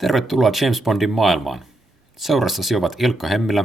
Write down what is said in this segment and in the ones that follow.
Tervetuloa James Bondin maailmaan. Seurassasi ovat Ilkka Hemmilä,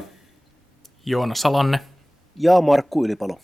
Joona Salanne ja Markku Ylipalo.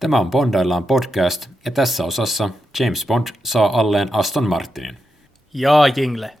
Tämä on Bondaillaan podcast ja tässä osassa James Bond saa alleen Aston Martinin. Ja jingle.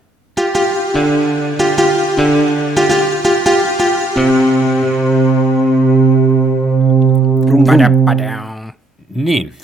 Niin,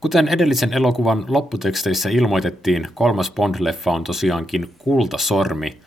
kuten edellisen elokuvan lopputeksteissä ilmoitettiin, kolmas Bond-leffa on tosiaankin Kultasormi.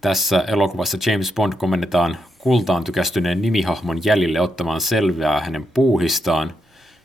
Tässä elokuvassa James Bond komennetaan kultaan tykästyneen nimihahmon jäljille ottamaan selvää hänen puuhistaan,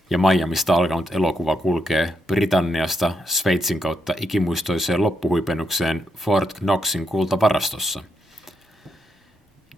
ja Miamista alkanut elokuva kulkee Britanniasta Sveitsin kautta ikimuistoiseen loppuhuipennukseen Fort Knoxin kultavarastossa.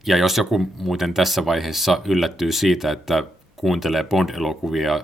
Ja jos joku muuten tässä vaiheessa yllättyy siitä, että kuuntelee Bond-elokuvia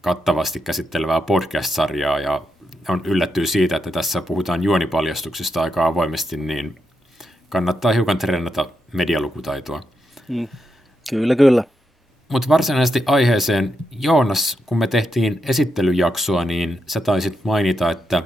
kattavasti käsittelevää podcast-sarjaa ja on yllättyy siitä, että tässä puhutaan juonipaljastuksista aika avoimesti, niin kannattaa hiukan treenata medialukutaitoa. Mm. Kyllä, kyllä. Mutta varsinaisesti aiheeseen, Joonas, kun me tehtiin esittelyjaksoa, niin sä taisit mainita, että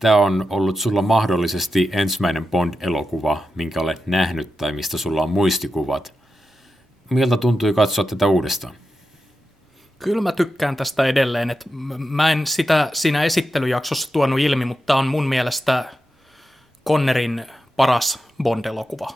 tämä on ollut sulla mahdollisesti ensimmäinen Bond-elokuva, minkä olet nähnyt tai mistä sulla on muistikuvat. Miltä tuntui katsoa tätä uudestaan? Kyllä mä tykkään tästä edelleen, että mä en sitä siinä esittelyjaksossa tuonut ilmi, mutta tämä on mun mielestä Connerin paras Bond-elokuva.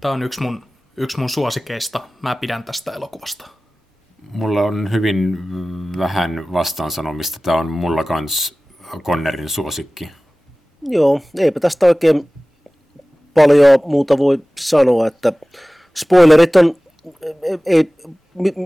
Tämä on yksi mun, yksi mun suosikeista. Mä pidän tästä elokuvasta. Mulla on hyvin vähän vastaansanomista. Tämä on mulla kans Connerin suosikki. Joo, eipä tästä oikein paljon muuta voi sanoa, että spoilerit on, ei,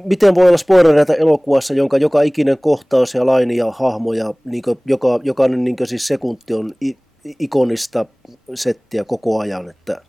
miten voi olla spoilereita elokuvassa, jonka joka ikinen kohtaus ja laini ja hahmo ja niin kuin, joka, jokainen niin siis sekunti on ikonista settiä koko ajan, että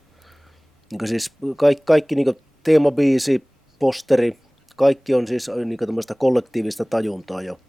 niin siis kaikki, kaikki niin teemabiisi, posteri, kaikki on siis niin kollektiivista tajuntaa jo.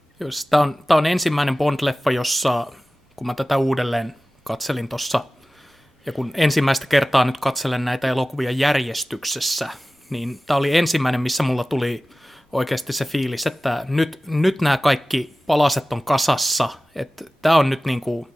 Tämä on, tämä on ensimmäinen Bond-leffa, jossa, kun mä tätä uudelleen katselin tuossa, ja kun ensimmäistä kertaa nyt katselen näitä elokuvia järjestyksessä, niin tämä oli ensimmäinen, missä mulla tuli oikeasti se fiilis, että nyt, nyt nämä kaikki palaset on kasassa, että tämä on nyt niin kuin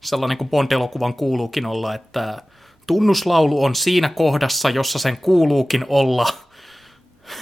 sellainen kuin Bond-elokuvan kuuluukin olla, että tunnuslaulu on siinä kohdassa, jossa sen kuuluukin olla.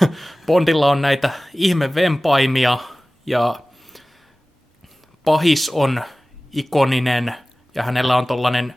Bondilla on näitä ihme vempaimia ja pahis on ikoninen ja hänellä on tollanen,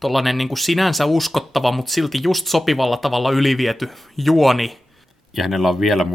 tollanen niin kuin sinänsä uskottava, mutta silti just sopivalla tavalla yliviety juoni. Ja hänellä on vielä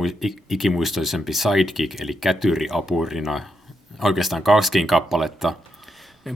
ikimuistoisempi sidekick, eli kätyri apurina, oikeastaan kaksikin kappaletta –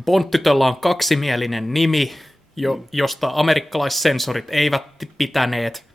Bond-tytöllä on kaksimielinen nimi, jo, josta amerikkalaissensorit eivät pitäneet.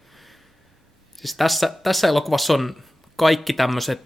Siis tässä, tässä elokuvassa on kaikki tämmöiset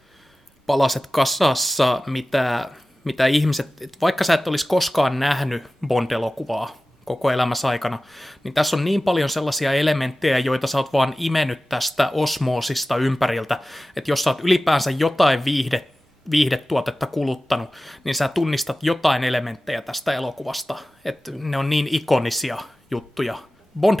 palaset kasassa, mitä, mitä ihmiset, vaikka sä et olisi koskaan nähnyt Bond-elokuvaa koko elämässä aikana, niin tässä on niin paljon sellaisia elementtejä, joita sä oot vaan imennyt tästä osmoosista ympäriltä, että jos sä oot ylipäänsä jotain viihdettä viihdetuotetta kuluttanut, niin sä tunnistat jotain elementtejä tästä elokuvasta, että ne on niin ikonisia juttuja. Bond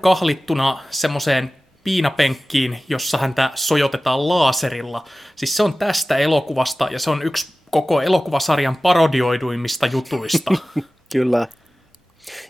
kahlittuna semmoiseen piinapenkkiin, jossa häntä sojotetaan laaserilla. Siis se on tästä elokuvasta ja se on yksi koko elokuvasarjan parodioiduimmista jutuista. Kyllä.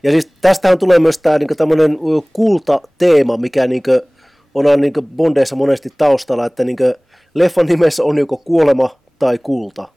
Ja siis tästähän tulee myös tämä niinku tämmöinen kultateema, mikä niinku on niinku Bondeissa monesti taustalla, että niinku leffan nimessä on joko kuolema tai kulta.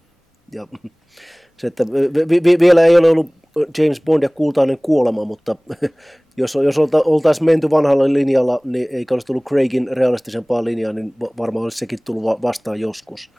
Ja se, että vi, vi, vielä ei ole ollut James Bond ja kultainen kuolema, mutta jos, jos oltaisiin menty vanhalla linjalla, niin eikä olisi tullut Craigin realistisempaa linjaa, niin varmaan olisi sekin tullut vastaan joskus.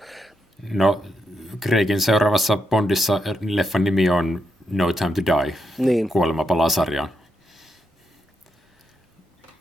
No, Craigin seuraavassa Bondissa leffan nimi on No Time to Die, niin. kuolema palaa sarjaan.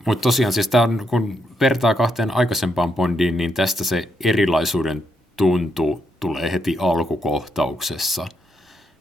Mutta tosiaan siis tää on, kun vertaa kahteen aikaisempaan Bondiin, niin tästä se erilaisuuden tuntu tulee heti alkukohtauksessa.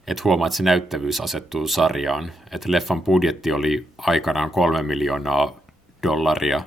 Että huomaa, että se näyttävyys asettuu sarjaan. Että leffan budjetti oli aikanaan kolme miljoonaa dollaria,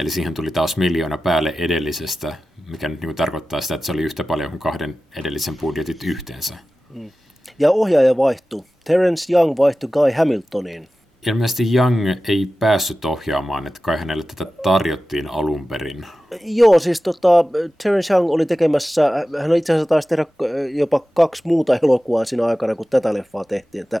eli siihen tuli taas miljoona päälle edellisestä, mikä nyt niin tarkoittaa sitä, että se oli yhtä paljon kuin kahden edellisen budjetit yhteensä. Mm. Ja ohjaaja vaihtui. Terence Young vaihtui Guy Hamiltoniin. Ilmeisesti Young ei päässyt ohjaamaan, että kai hänelle tätä tarjottiin alun perin. Joo, siis tota, Terence Young oli tekemässä, hän itse asiassa taisi tehdä jopa kaksi muuta elokuvaa siinä aikana, kun tätä leffaa tehtiin. Että,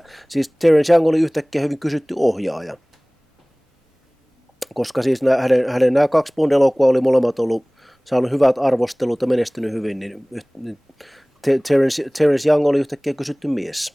siis Terence Young oli yhtäkkiä hyvin kysytty ohjaaja. Koska siis nämä, hänen, hänen nämä kaksi Bond-elokuvaa oli molemmat ollut saanut hyvät arvostelut ja menestynyt hyvin, niin, niin Terence, Terence Young oli yhtäkkiä kysytty mies.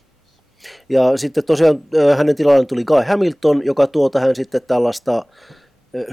Ja sitten tosiaan hänen tilalleen tuli Guy Hamilton, joka tuo tähän sitten tällaista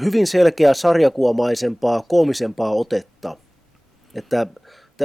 hyvin selkeää sarjakuomaisempaa, koomisempaa otetta. Että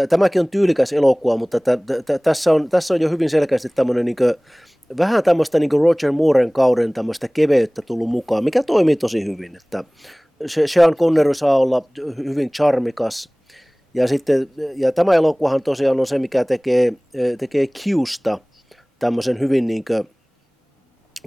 tämäkin on tyylikäs elokuva, mutta tässä on, tässä on jo hyvin selkeästi tämmöinen niin vähän tämmöistä niin Roger Mooren kauden tämmöistä keveyttä tullut mukaan, mikä toimii tosi hyvin. Että Sean Connery saa olla hyvin charmikas, ja, sitten, ja tämä elokuvahan tosiaan on se, mikä tekee, tekee Qsta tämmöisen hyvin niin kuin,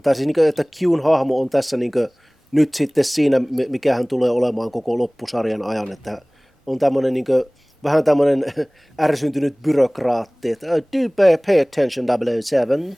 tai siis niin kuin, että Qn hahmo on tässä niin kuin, nyt sitten siinä, mikä hän tulee olemaan koko loppusarjan ajan, että on tämmöinen niin kuin, vähän tämmöinen ärsyntynyt byrokraatti, että oh, do pay, attention 007.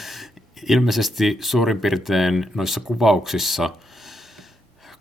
Ilmeisesti suurin piirtein noissa kuvauksissa –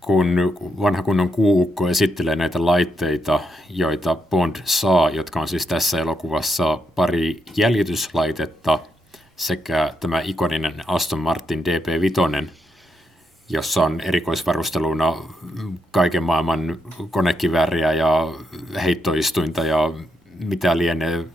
kun vanha kunnon kuukko esittelee näitä laitteita, joita Bond saa, jotka on siis tässä elokuvassa pari jäljityslaitetta sekä tämä ikoninen Aston Martin DP5, jossa on erikoisvarusteluna kaiken maailman konekivääriä ja heittoistuinta ja mitä lienee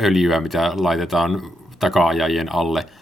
öljyä, mitä laitetaan taka-ajajien alle –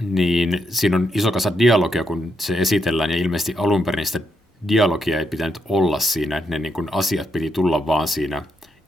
niin siinä on iso kasa dialogia, kun se esitellään, ja ilmeisesti alun perin sitä dialogia ei pitänyt olla siinä, että ne niin kuin asiat piti tulla vaan siinä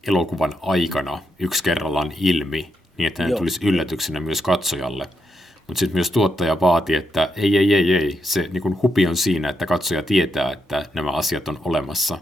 elokuvan aikana yksi kerrallaan ilmi, niin että ne Joo. tulisi yllätyksenä myös katsojalle. Mutta sitten myös tuottaja vaati, että ei, ei, ei, ei, se niin kuin hupi on siinä, että katsoja tietää, että nämä asiat on olemassa.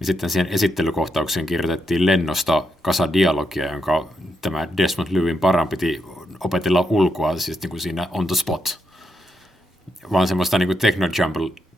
Ja sitten siihen esittelykohtaukseen kirjoitettiin lennosta kasa dialogia, jonka tämä Desmond Lewin paran piti opetella ulkoa, siis niin kuin siinä on the spot, vaan semmoista niin kuin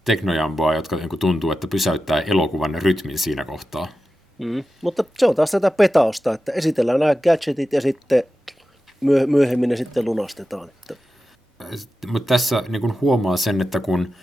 teknojamboa, jotka niin kuin tuntuu, että pysäyttää elokuvan rytmin siinä kohtaa. Mm. Mutta se on taas tätä petausta, että esitellään nämä gadgetit ja sitten myöhemmin ne sitten lunastetaan. Että. Mutta tässä niin kuin huomaa sen, että kun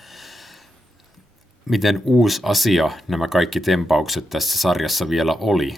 miten uusi asia nämä kaikki tempaukset tässä sarjassa vielä oli.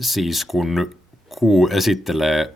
Siis kun Q esittelee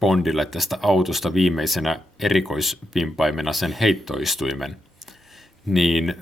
Bondille tästä autosta viimeisenä erikoisvimpaimena sen heittoistuimen, niin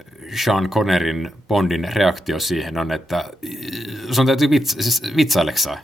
Sean Connerin Bondin reaktio siihen on, että sun täytyy vitsa, siis vitsaileksaa.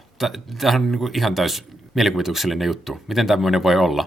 Tämähän on niin ihan täys mielikuvituksellinen juttu. Miten tämmöinen voi olla?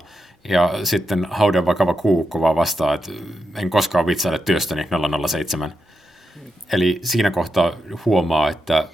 Ja sitten haudan vakava kuukko vaan vastaa, että en koskaan vitsaile työstäni 007. Eli siinä kohtaa huomaa, että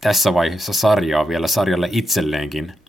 tässä vaiheessa sarjaa vielä sarjalle itselleenkin –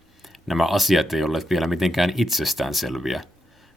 nämä asiat ei ole vielä mitenkään itsestäänselviä,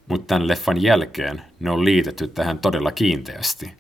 mutta tämän leffan jälkeen ne on liitetty tähän todella kiinteästi.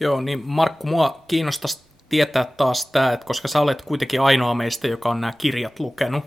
Joo, niin Markku, mua kiinnostaisi tietää taas tämä, että koska sä olet kuitenkin ainoa meistä, joka on nämä kirjat lukenut,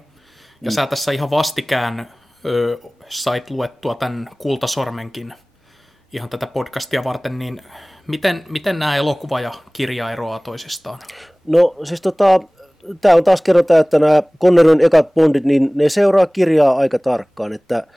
ja mm. sä tässä ihan vastikään ö, sait luettua tämän Kultasormenkin ihan tätä podcastia varten, niin miten, miten nämä elokuva ja kirja eroaa toisistaan? No siis tota, tämä on taas kerrotaan, että nämä Connerin ekat Bondit, niin ne seuraa kirjaa aika tarkkaan, että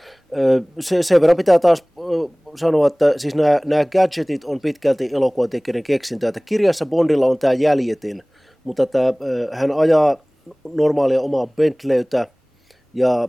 se, sen verran pitää taas sanoa, että siis nämä, nämä gadgetit on pitkälti elokuvatekijöiden keksintää, että kirjassa Bondilla on tämä jäljetin, mutta tämä, hän ajaa normaalia omaa Bentleytä, ja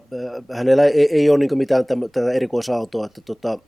hänellä ei, ei ole niin mitään tätä erikoisautoa, että tota,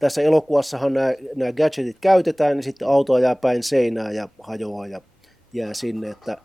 tässä elokuvassahan nämä, nämä gadgetit käytetään, niin sitten auto jää päin seinää ja hajoaa ja jää sinne, että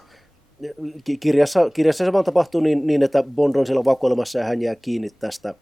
kirjassa, kirjassa se vaan tapahtuu niin, niin, että Bond on siellä vakoilemassa ja hän jää kiinni tästä.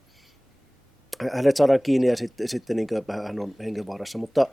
Hänet saadaan kiinni ja sitten, sitten niin hän on hengenvaarassa. Mutta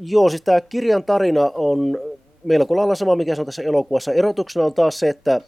joo, siis tämä kirjan tarina on melko lailla sama, mikä se on tässä elokuvassa. Erotuksena on taas se, että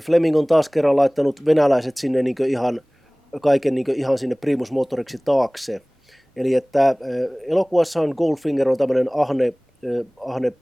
Fleming on taas kerran laittanut venäläiset sinne niin ihan, kaiken niin ihan sinne primus motoriksi taakse. Eli että elokuvassa on Goldfinger on tämmöinen ahne, ahne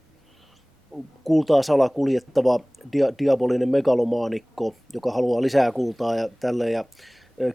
kultaa salakuljettava dia, diabolinen megalomaanikko, joka haluaa lisää kultaa ja tälleen. Ja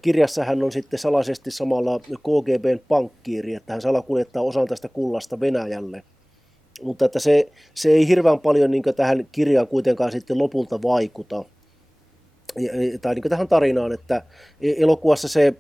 kirjassa hän on sitten salaisesti samalla KGBn pankkiiri, että hän salakuljettaa osan tästä kullasta Venäjälle. Mutta että se, se ei hirveän paljon niin tähän kirjaan kuitenkaan sitten lopulta vaikuta. Tai niin tähän tarinaan, että e, elokuvassa se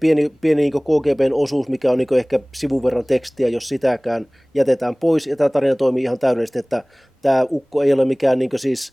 pieni, pieni niin KGBn osuus, mikä on niin ehkä sivun verran tekstiä, jos sitäkään jätetään pois, ja tämä tarina toimii ihan täydellisesti, että tämä ukko ei ole mikään niin siis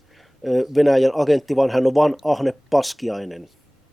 Venäjän agentti, vaan hän on vain ahne paskiainen.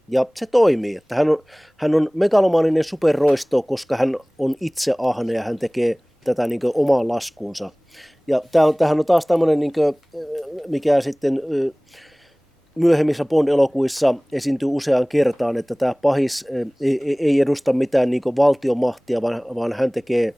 Ja se toimii, että hän on, hän on megalomaaninen superroisto, koska hän on itse ahne ja hän tekee tätä niin omaan laskuunsa. Ja tämähän on taas tämmöinen, niin kuin, mikä sitten myöhemmissä Bond-elokuissa esiintyy useaan kertaan, että tämä pahis ei, ei edusta mitään niin valtiomahtia, vaan, vaan hän tekee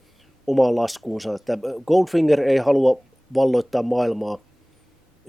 oman laskuunsa. Että Goldfinger ei halua valloittaa maailmaa.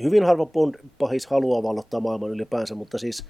Hyvin harva Bond-pahis haluaa valloittaa maailman ylipäänsä, mutta siis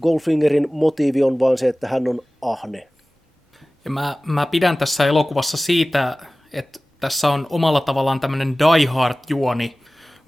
Goldfingerin motiivi on vain se, että hän on ahne. Ja mä, mä pidän tässä elokuvassa siitä, että tässä on omalla tavallaan tämmöinen Die Hard-juoni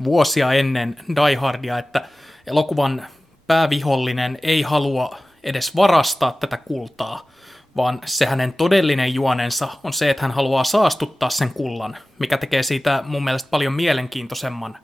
vuosia ennen Die Hardia, että elokuvan päävihollinen ei halua edes varastaa tätä kultaa, vaan se hänen todellinen juonensa on se, että hän haluaa saastuttaa sen kullan, mikä tekee siitä mun mielestä paljon mielenkiintoisemman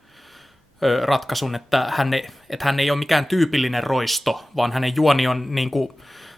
ö, ratkaisun, että hän, ei, että hän ei ole mikään tyypillinen roisto, vaan hänen juoni on niin kuin,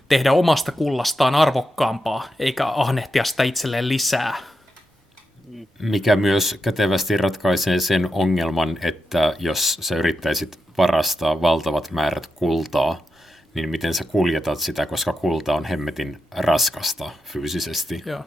tehdä omasta kullastaan arvokkaampaa, eikä ahnehtia sitä itselleen lisää. Mikä myös kätevästi ratkaisee sen ongelman, että jos sä yrittäisit varastaa valtavat määrät kultaa, niin miten sä kuljetat sitä, koska kulta on hemmetin raskasta fyysisesti. Joo.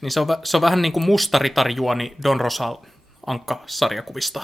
Niin se on, se on vähän niin kuin mustaritarjuoni Don Rosal Ankka-sarjakuvista.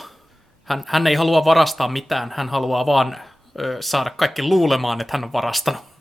Hän, hän ei halua varastaa mitään, hän haluaa vaan ö, saada kaikki luulemaan, että hän on varastanut.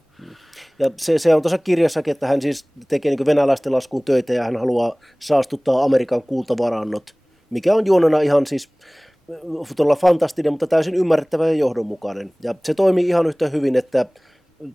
Ja se, se on tuossa kirjassakin, että hän siis tekee niin venäläisten laskuun töitä ja hän haluaa saastuttaa Amerikan kultavarannot, mikä on juonona ihan siis todella fantastinen, mutta täysin ymmärrettävä ja johdonmukainen. Ja se toimii ihan yhtä hyvin, että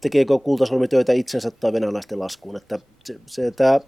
tekeekö kultasolmi töitä itsensä tai venäläisten laskuun. Että se, se, tämä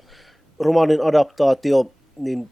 romaanin adaptaatio, niin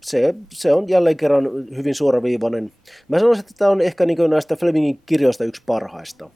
se, se on jälleen kerran hyvin suoraviivainen. Mä sanoisin, että tämä on ehkä niin näistä Flemingin kirjoista yksi parhaista.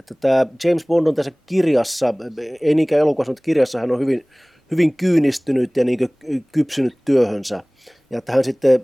Että tämä James Bond on tässä kirjassa, ei niinkään elokuvassa, mutta kirjassa hän on hyvin, hyvin kyynistynyt ja niin kypsynyt työhönsä. Ja että hän sitten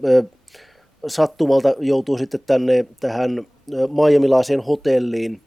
sattumalta joutuu sitten tänne tähän Miamilaiseen hotelliin,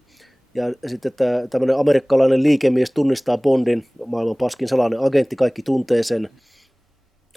ja sitten tämä, tämmöinen amerikkalainen liikemies tunnistaa Bondin, maailman paskin salainen agentti, kaikki tuntee sen.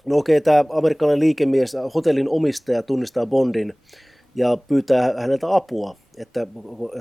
No okei, okay, tämä amerikkalainen liikemies, hotellin omistaja tunnistaa Bondin ja pyytää häneltä apua. Että,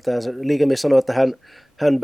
tämä liikemies sanoo, että hän, hän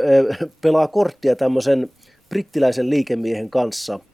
pelaa korttia tämmöisen brittiläisen liikemiehen kanssa –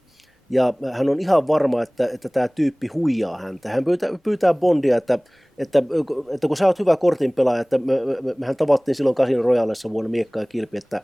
ja hän on ihan varma, että, että tämä tyyppi huijaa häntä. Hän pyytää, pyytää Bondia, että, että, että kun sä oot hyvä kortin pelaaja, että me, me, mehän tavattiin silloin Casino Royalessa vuonna Miekka ja Kilpi, että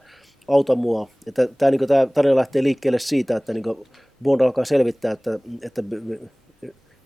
auta mua. Että tämä, niin tämä tarina lähtee liikkeelle siitä, että niin Bond alkaa selvittää, että, että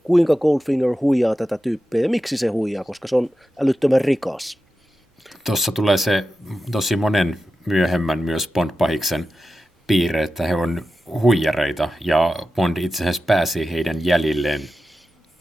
kuinka Goldfinger huijaa tätä tyyppiä ja miksi se huijaa, koska se on älyttömän rikas. Tuossa tulee se tosi monen myöhemmän myös Bond-pahiksen piirre, että he on huijareita ja Bond itse asiassa pääsi heidän jäljilleen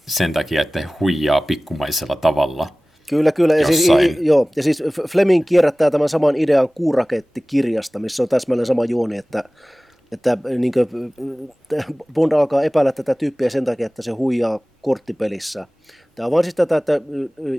sen takia, että he huijaa pikkumaisella tavalla. Kyllä, kyllä. Ja siis, joo. ja siis Fleming kierrättää tämän saman idean kuuraketti-kirjasta, missä on täsmälleen sama juoni, että, että niin kuin, Bond alkaa epäillä tätä tyyppiä sen takia, että se huijaa korttipelissä. Tämä on vain siis tätä, että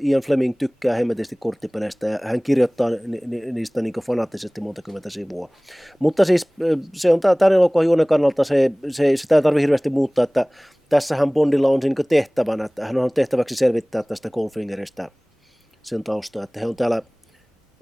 Ian Fleming tykkää hemmetisti korttipeleistä ja hän kirjoittaa ni, ni, niistä niin fanaattisesti monta kymmentä sivua. Mutta siis se on tämän elokuvan juonen kannalta, se, se, sitä ei tarvitse hirveästi muuttaa, että tässähän Bondilla on niin tehtävänä, että hän on tehtäväksi selvittää tästä Goldfingeristä sen taustaa, että he on täällä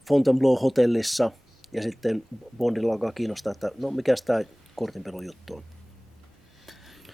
Fontainebleau-hotellissa ja sitten Bondilla alkaa kiinnostaa, että no mikä tämä kortinpelun juttu on.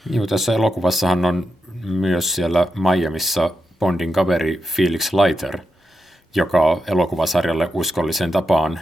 Joo, tässä elokuvassahan on myös siellä Miamiissa Bondin kaveri Felix Leiter, joka elokuvasarjalle uskollisen tapaan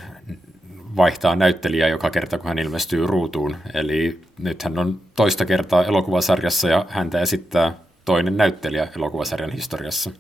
vaihtaa näyttelijää joka kerta, kun hän ilmestyy ruutuun. Eli nyt hän on toista kertaa elokuvasarjassa ja häntä esittää toinen näyttelijä elokuvasarjan historiassa.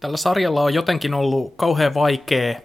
Tällä sarjalla on jotenkin ollut kauhean vaikea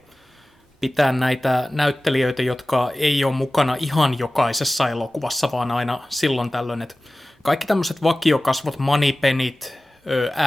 pitää näitä näyttelijöitä, jotka ei ole mukana ihan jokaisessa elokuvassa, vaan aina silloin tällöin, että kaikki tämmöiset vakiokasvot, Moneypenit,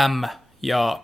M ja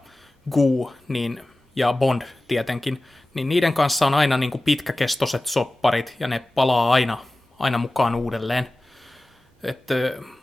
Gu niin, ja Bond tietenkin, niin niiden kanssa on aina niin kuin pitkäkestoiset sopparit ja ne palaa aina, aina mukaan uudelleen.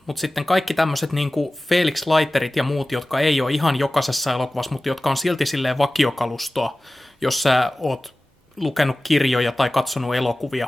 Mutta sitten kaikki tämmöiset niin Felix Leiterit ja muut, jotka ei ole ihan jokaisessa elokuvassa, mutta jotka on silti silleen vakiokalustoa, jos sä oot lukenut kirjoja tai katsonut elokuvia,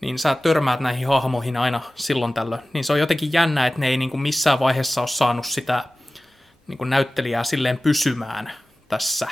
niin sä törmäät näihin hahmoihin aina silloin tällöin. Niin se on jotenkin jännä, että ne ei niin kuin missään vaiheessa ole saanut sitä niin kuin näyttelijää silleen pysymään tässä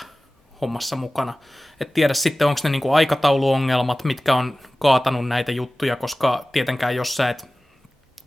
hommassa mukana. Et tiedä sitten, onko ne niin kuin aikatauluongelmat, mitkä on kaatanut näitä juttuja, koska tietenkään jos sä et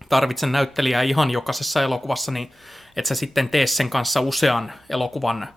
tarvitse näyttelijää ihan jokaisessa elokuvassa, niin et sä sitten tee sen kanssa usean elokuvan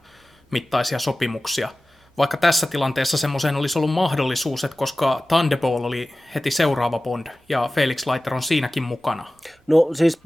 mittaisia sopimuksia. Vaikka tässä tilanteessa semmoiseen olisi ollut mahdollisuus, että koska Thunderball oli heti seuraava Bond, ja Felix Leiter on siinäkin mukana. No siis,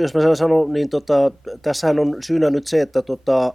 jos, mä sanon, niin tota, tässähän on syynä nyt se, että tota,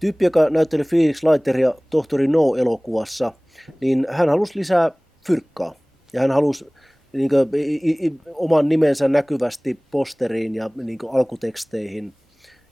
tyyppi, joka näytteli Felix Leiteria Tohtori No-elokuvassa, niin hän halusi lisää fyrkkaa. Ja hän halusi niin kuin, i, i, oman nimensä näkyvästi posteriin ja niin kuin, alkuteksteihin.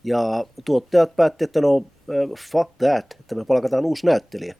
Ja tuottajat päätti, että no fuck that, että me palkataan uusi näyttelijä.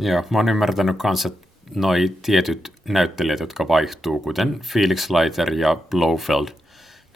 Joo, mä oon ymmärtänyt kanssa, että noi tietyt näyttelijät, jotka vaihtuu, kuten Felix Leiter ja Blofeld,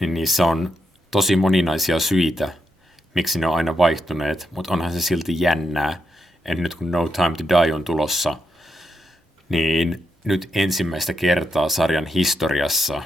niin niissä on tosi moninaisia syitä, miksi ne on aina vaihtuneet, mutta onhan se silti jännää, että nyt kun No Time to Die on tulossa, niin nyt ensimmäistä kertaa sarjan historiassa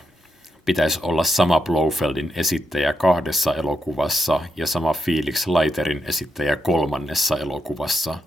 pitäisi olla sama Blofeldin esittäjä kahdessa elokuvassa ja sama Felix Leiterin esittäjä kolmannessa elokuvassa.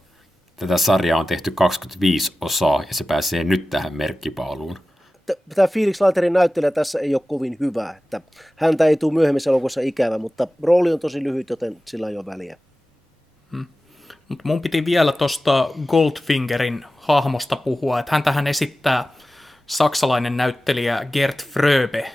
Tätä sarjaa on tehty 25 osaa ja se pääsee nyt tähän merkkipaaluun. Tämä Felix Leiterin näyttelijä tässä ei ole kovin hyvä. Että häntä ei tule myöhemmissä elokuvassa ikävä, mutta rooli on tosi lyhyt, joten sillä ei ole väliä. Hmm. Mutta mun piti vielä tuosta Goldfingerin hahmosta puhua, että häntähän esittää saksalainen näyttelijä Gert Fröbe,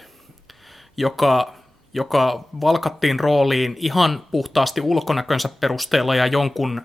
joka, joka valkattiin rooliin ihan puhtaasti ulkonäkönsä perusteella ja jonkun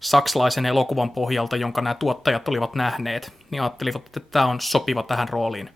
saksalaisen elokuvan pohjalta, jonka nämä tuottajat olivat nähneet, niin ajattelivat, että tämä on sopiva tähän rooliin.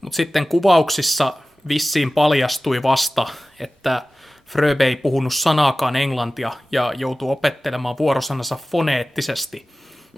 Mutta sitten kuvauksissa vissiin paljastui vasta, että Fröbe ei puhunut sanaakaan englantia ja joutuu opettelemaan vuorosanansa foneettisesti.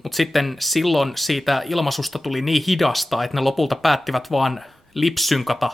Mutta sitten silloin siitä ilmaisusta tuli niin hidasta, että ne lopulta päättivät vaan lipsynkata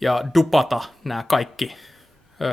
ja dupata nämä kaikki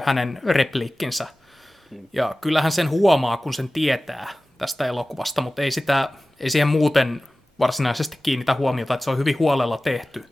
hänen repliikkinsä. Ja kyllähän sen huomaa, kun sen tietää tästä elokuvasta, mutta ei, sitä, ei siihen muuten varsinaisesti kiinnitä huomiota, että se on hyvin huolella tehty.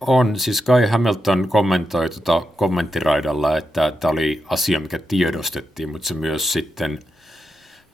On, siis Kai Hamilton kommentoi tuota kommenttiraidalla, että tämä oli asia, mikä tiedostettiin, mutta se myös sitten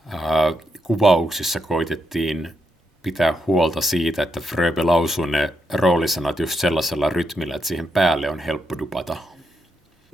ää, kuvauksissa koitettiin pitää huolta siitä, että Fröbe lausuu ne roolisanat just sellaisella rytmillä, että siihen päälle on helppo dupata.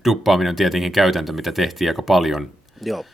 Duppaaminen on tietenkin käytäntö, mitä tehtiin aika paljon Joo.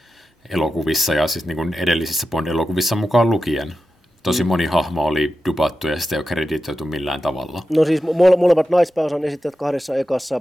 elokuvissa ja siis niin kuin edellisissä Bond-elokuvissa mukaan lukien. Tosi mm. moni hahmo oli dupattu ja sitä ei ole kreditoitu millään tavalla. No siis molemmat naispääosan esittäjät kahdessa ekassa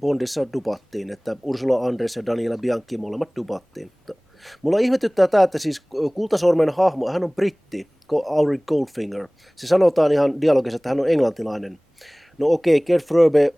Bondissa dupattiin, että Ursula Andres ja Daniela Bianchi molemmat dupattiin. Mulla ihmetyttää tämä, että siis Kultasormen hahmo, hän on britti, Aubrey Goldfinger. Se sanotaan ihan dialogissa, että hän on englantilainen. No okei, okay, Gerd Fröbe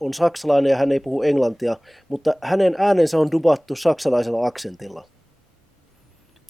on saksalainen ja hän ei puhu englantia, mutta hänen äänensä on dubattu saksalaisella aksentilla.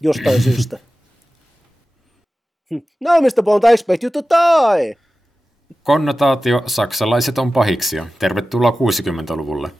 Jostain syystä. No, Mr. Bond, I expect you to die! Konnotaatio saksalaiset on pahiksia. Tervetuloa 60-luvulle.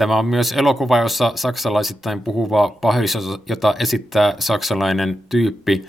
Tämä on myös elokuva, jossa saksalaisittain puhuva pahis, jota esittää saksalainen tyyppi,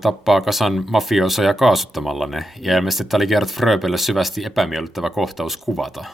tappaa kasan mafiosoja kaasuttamalla ne. Ja ilmeisesti tämä oli Gerd Fröbelle syvästi epämiellyttävä kohtaus kuvata.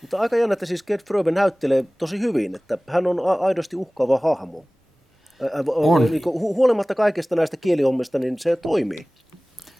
Mutta aika jännä, että siis Gerd Fröbe näyttelee tosi hyvin, että hän on aidosti uhkaava hahmo. On. Niin kuin, huolimatta kaikista näistä kielihommista, niin se toimii.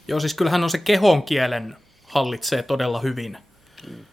Joo, siis kyllähän on se kehon kielen hallitsee todella hyvin. Hmm.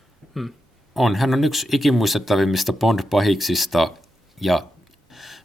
On, hän on yksi ikimuistettavimmista Bond-pahiksista, ja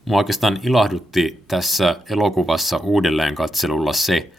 mua oikeastaan ilahdutti tässä elokuvassa uudelleen katselulla se,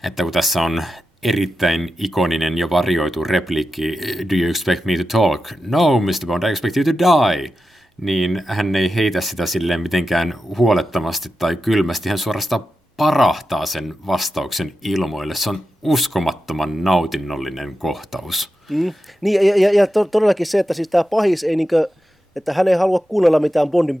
että kun tässä on erittäin ikoninen ja varjoitu repliikki, do you expect me to talk? No, Mr. Bond, I expect you to die. Niin hän ei heitä sitä silleen mitenkään huolettomasti tai kylmästi, hän suorastaan parahtaa sen vastauksen ilmoille. Se on uskomattoman nautinnollinen kohtaus. Mm. Niin, ja, ja, ja todellakin se, että siis tämä pahis ei niinkö, että hän ei halua kuunnella mitään Bondin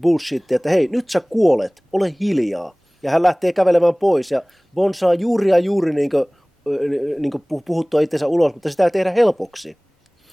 bullshittia, että hei, nyt sä kuolet, ole hiljaa. Ja hän lähtee kävelemään pois, ja Bond saa juuri ja juuri niinkö, niinkö puhuttua itsensä ulos, mutta sitä ei tehdä helpoksi.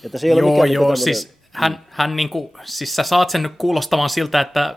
Että se ei joo, ole joo, siis hän, hän niinku, siis sä saat sen nyt kuulostamaan siltä, että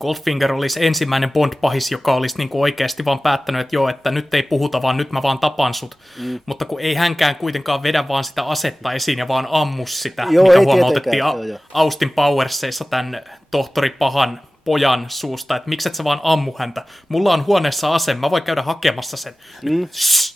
Goldfinger olisi ensimmäinen Bond-pahis, joka olisi niin kuin oikeasti vaan päättänyt, että joo, että nyt ei puhuta, vaan nyt mä vaan tapan sut. Mm. Mutta kun ei hänkään kuitenkaan vedä vaan sitä asetta esiin ja vaan ammu sitä, joo, mikä huomautettiin A- joo, Austin Powersseissa tämän tohtori pahan pojan suusta, että mikset sä vaan ammu häntä. Mulla on huoneessa ase, mä voin käydä hakemassa sen. Mm.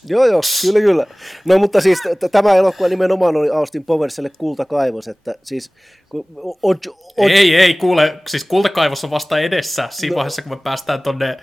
Joo, joo, kyllä, kyllä. No mutta siis t- tämä elokuva nimenomaan oli Austin Powerselle kultakaivos, että siis... Kun, od, od... Ei, ei, kuule, siis kultakaivos on vasta edessä siinä no. vaiheessa, kun me päästään tonne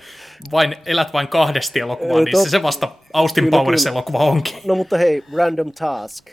vain, elät vain kahdesti elokuvaan, niin se vasta Austin kyllä, Powers kyllä. elokuva onkin. No mutta hei, random task.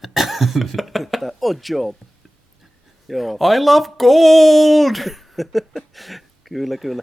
odd job. Joo. I love gold! kyllä, kyllä.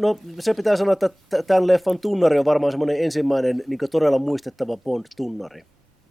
No se pitää sanoa, että tämän leffan tunnari on varmaan semmoinen ensimmäinen niin todella muistettava Bond-tunnari.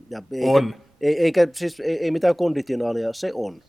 Ja eikä, on. Ei, eikä, siis, ei, ei mitään konditionaalia, se on.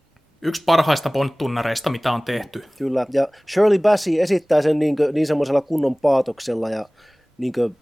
Yksi parhaista Bond-tunnareista, mitä on tehty. Kyllä, ja Shirley Bassey esittää sen niin, niin semmoisella kunnon paatoksella ja niin kuin,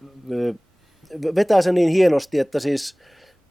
vetää sen niin hienosti, että siis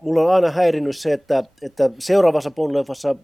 mulla on aina häirinnyt se, että, että seuraavassa Bond-leffassa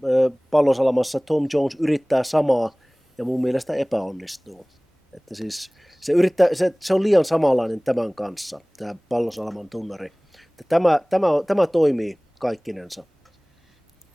pallosalamassa Tom Jones yrittää samaa ja mun mielestä epäonnistuu. Että siis se, yrittää, se, se on liian samanlainen tämän kanssa, tämä pallosalaman tunnari. Että tämä, tämä, tämä toimii kaikkinensa.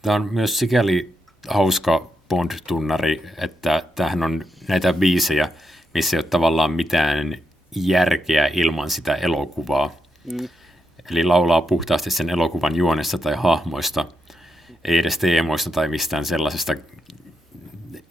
Tämä on myös sikäli hauska Bond-tunnari, että tämähän on näitä biisejä, missä ei ole tavallaan mitään järkeä ilman sitä elokuvaa. Mm. Eli laulaa puhtaasti sen elokuvan juonesta tai hahmoista, ei edes teemoista tai mistään sellaisesta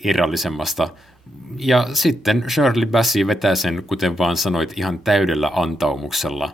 irrallisemmasta. Ja sitten Shirley Bassey vetää sen, kuten vaan sanoit, ihan täydellä antaumuksella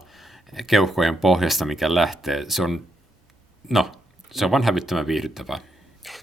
keuhkojen pohjasta, mikä lähtee. Se on, no, se on vaan hävyttömän viihdyttävää.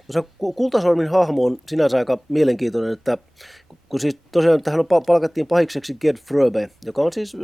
No se Kultasolmin hahmo on sinänsä aika mielenkiintoinen, että kun siis tosiaan tähän palkattiin pahikseksi Gerd Fröbe, joka on siis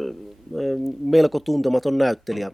melko tuntematon näyttelijä.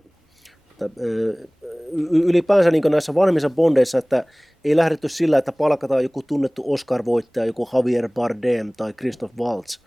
Ylipäänsä niin näissä vanhemmissa bondeissa, että ei lähdetty sillä, että palkataan joku tunnettu Oscar-voittaja, joku Javier Bardem tai Christoph Waltz,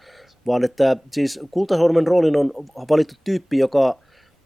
vaan että siis Kultasormen roolin on valittu tyyppi, joka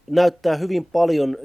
näyttää hyvin paljon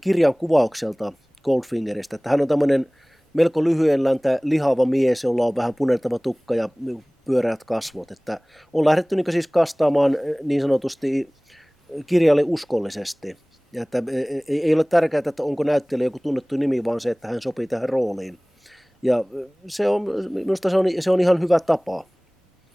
kirjan kuvaukselta Goldfingerista, että hän on tämmöinen melko lyhyen läntä lihava mies, jolla on vähän punertava tukka ja pyöreät kasvot. Että on lähdetty niin siis kastaamaan niin sanotusti kirjalle uskollisesti. Ja että e, e, ei ole tärkeää, että onko näyttelijä joku tunnettu nimi, vaan se, että hän sopii tähän rooliin. Ja se on, minusta se on, se on ihan hyvä tapa.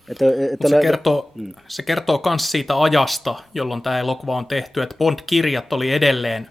Että, että se, nä- kertoo, mm. se kertoo myös siitä ajasta, jolloin tämä elokuva on tehty, että Bond-kirjat oli edelleen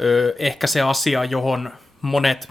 ö, ehkä se asia, johon monet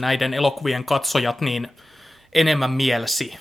näiden elokuvien katsojat niin enemmän mielsi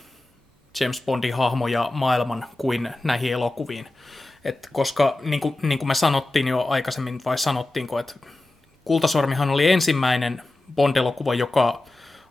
James Bondin hahmoja maailman kuin näihin elokuviin. Et koska niin kuin, niin kuin me sanottiin jo aikaisemmin, vai sanottiinko, että Kultasormihan oli ensimmäinen Bond-elokuva, joka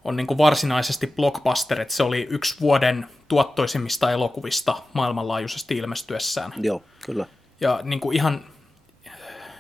on niin kuin varsinaisesti blockbuster, että se oli yksi vuoden tuottoisimmista elokuvista maailmanlaajuisesti ilmestyessään. Joo, kyllä. Ja niin kuin ihan,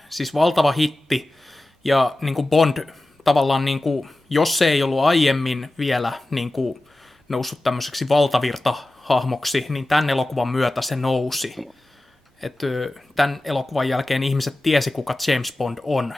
siis valtava hitti, ja niin kuin Bond tavallaan, niin kuin, jos se ei ollut aiemmin vielä niin kuin, noussut tämmöiseksi valtavirta-hahmoksi, niin tämän elokuvan myötä se nousi. Et, tämän elokuvan jälkeen ihmiset tiesi, kuka James Bond on.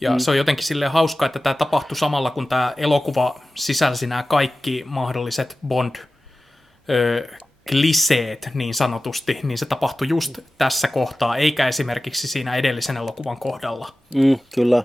Ja mm. se on jotenkin sille hauskaa, että tämä tapahtui samalla, kun tämä elokuva sisälsi nämä kaikki mahdolliset Bond kliseet niin sanotusti, niin se tapahtui just tässä kohtaa, eikä esimerkiksi siinä edellisen elokuvan kohdalla. Mm, kyllä.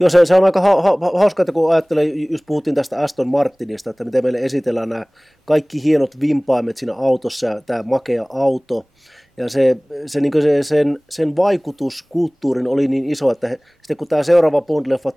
Joo, se, se on aika ha, ha, hauska, että kun ajattelee, just puhuttiin tästä Aston Martinista, että miten meille esitellään nämä kaikki hienot vimpaimet siinä autossa ja tämä makea auto, ja se, se, niin se, sen, sen vaikutus kulttuurin oli niin iso, että he, sitten kun tämä seuraava Bond-leffa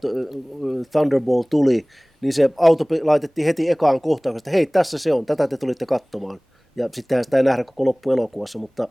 Thunderball tuli, niin se auto laitettiin heti ekaan kohtaan, että hei, tässä se on, tätä te tulitte katsomaan. Ja sittenhän sitä ei nähdä koko loppuelokuvassa, mutta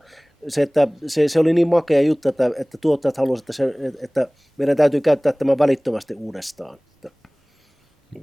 se, että se, se oli niin makea juttu, että, että tuottajat halusivat, että, se, että meidän täytyy käyttää tämä välittömästi uudestaan.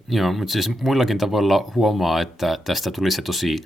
Joo, mutta siis muillakin tavoilla huomaa, että tästä tuli se tosi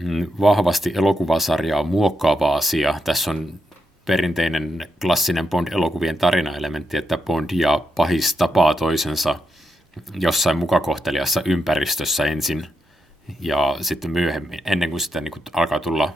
mm, vahvasti elokuvasarjaa muokkaava asia. Tässä on perinteinen klassinen Bond-elokuvien tarinaelementti, että Bond ja pahis tapaa toisensa jossain mukakohteliassa ympäristössä ensin ja sitten myöhemmin, ennen kuin sitä niin kuin alkaa tulla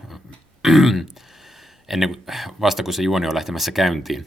ennen kuin, vasta kun se juoni on lähtemässä käyntiin.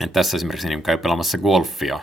Et tässä esimerkiksi niin käy pelaamassa golfia,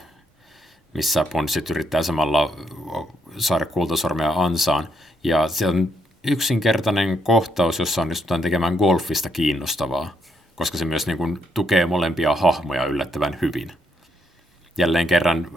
missä Bond sitten yrittää samalla saada kultasormea ansaan. Ja se on yksinkertainen kohtaus, jossa onnistutaan tekemään golfista kiinnostavaa, koska se myös niin kuin tukee molempia hahmoja yllättävän hyvin. Jälleen kerran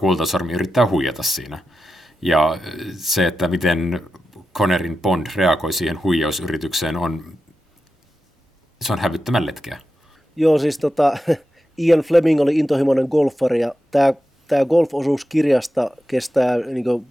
kultasormi yrittää huijata siinä. Ja se, että miten Connerin Bond reagoi siihen huijausyritykseen, on, se on hävyttämän letkeä. Joo, siis tota, Ian Fleming oli intohimoinen golfari ja tämä, tämä golf-osuus kirjasta kestää niin kuin,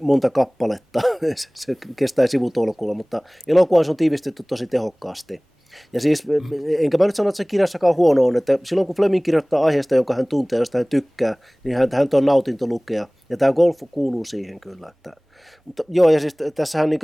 monta kappaletta. se kestää sivutolkulla, mutta elokuvassa on tiivistetty tosi tehokkaasti. Ja siis, mm. enkä mä nyt sano, että se kirjassakaan huono on, että silloin kun Fleming kirjoittaa aiheesta, jonka hän tuntee, josta hän tykkää, niin hän, hän on nautinto lukea. Ja tämä golf kuuluu siihen kyllä. Että, mutta joo, ja siis tässähän niin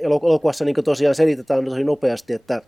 elokuvassa niin tosiaan selitetään tosi nopeasti, että,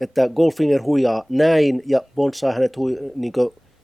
että Goldfinger huijaa näin, ja Bond saa hänet hui, niin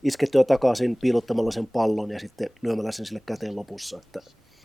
iskettyä takaisin piilottamalla sen pallon ja sitten lyömällä sen sille käteen lopussa. Että.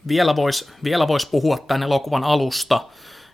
Vielä voisi vielä vois puhua tämän elokuvan alusta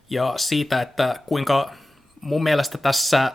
ja siitä, että kuinka mun mielestä tässä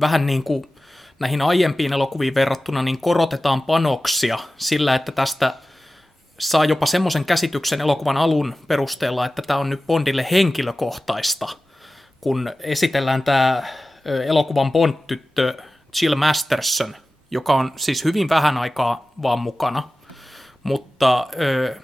vähän niin kuin näihin aiempiin elokuviin verrattuna niin korotetaan panoksia sillä, että tästä saa jopa semmoisen käsityksen elokuvan alun perusteella, että tämä on nyt Bondille henkilökohtaista, kun esitellään tämä elokuvan Bond-tyttö Jill Masterson, joka on siis hyvin vähän aikaa vaan mukana, mutta ö,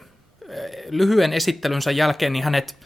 lyhyen esittelynsä jälkeen niin hänet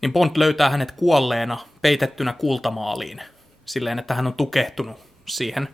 niin Bond löytää hänet kuolleena peitettynä kultamaaliin, silleen, että hän on tukehtunut siihen.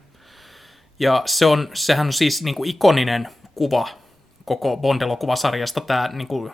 Ja se on, sehän on siis niin kuin ikoninen kuva koko Bond-elokuvasarjasta, tämä niin kuin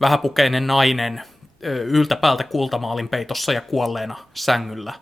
vähäpukeinen nainen yltä päältä kultamaalin peitossa ja kuolleena sängyllä.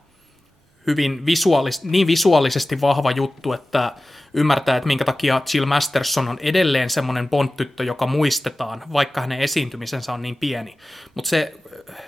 Hyvin visuaalis, niin visuaalisesti vahva juttu, että ymmärtää, että minkä takia Jill Masterson on edelleen semmoinen Bond-tyttö, joka muistetaan, vaikka hänen esiintymisensä on niin pieni. Mutta se,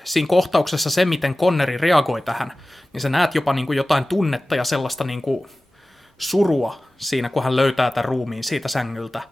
siinä kohtauksessa se, miten Conneri reagoi tähän, niin sä näet jopa niin kuin jotain tunnetta ja sellaista niin kuin surua siinä, kun hän löytää tämän ruumiin siitä sängyltä.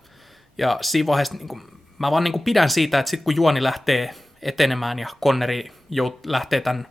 Ja siinä vaiheessa niin kuin, mä vaan niin kuin pidän siitä, että sitten kun juoni lähtee etenemään ja Conneri jout, lähtee tämän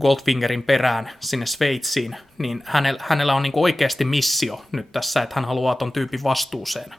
Goldfingerin perään sinne Sveitsiin, niin hänellä, hänellä on niin oikeasti missio nyt tässä, että hän haluaa ton tyypin vastuuseen.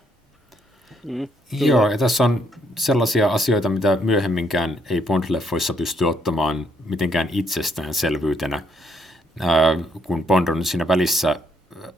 Mm, Joo, ja tässä on sellaisia asioita, mitä myöhemminkään ei Bond-leffoissa pysty ottamaan mitenkään itsestäänselvyytenä. Ää, kun Bond on siinä välissä,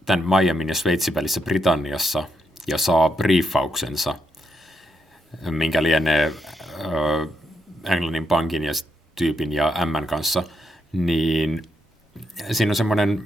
tämän Miamin ja Sveitsin välissä Britanniassa, ja saa briefauksensa, minkä lienee ää, Englannin pankin ja tyypin ja M kanssa – niin siinä on semmoinen,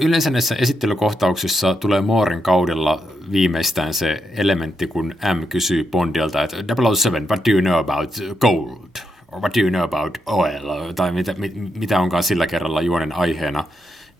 yleensä näissä esittelykohtauksissa tulee Moorin kaudella viimeistään se elementti, kun M kysyy Bondilta, että 007, what do you know about gold? Or what do you know about oil? Tai mitä, mitä onkaan sillä kerralla juonen aiheena,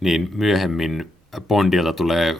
niin myöhemmin Bondilta tulee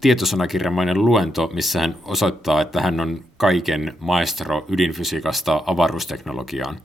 tietosanakirjamainen luento, missä hän osoittaa, että hän on kaiken maestro ydinfysiikasta avaruusteknologiaan.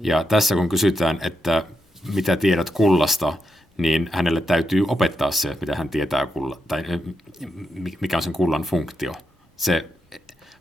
Ja tässä kun kysytään, että mitä tiedät kullasta, niin hänelle täytyy opettaa se, mitä hän tietää kulla, tai mikä on sen kullan funktio. Se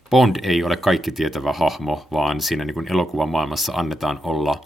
Bond ei ole kaikki tietävä hahmo, vaan siinä niin kuin elokuvan maailmassa annetaan olla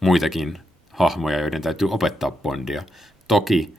muitakin hahmoja, joiden täytyy opettaa Bondia. Toki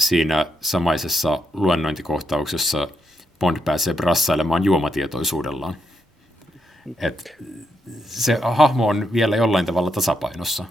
siinä samaisessa luennointikohtauksessa Bond pääsee brassailemaan juomatietoisuudellaan. Et se hahmo on vielä jollain tavalla tasapainossa.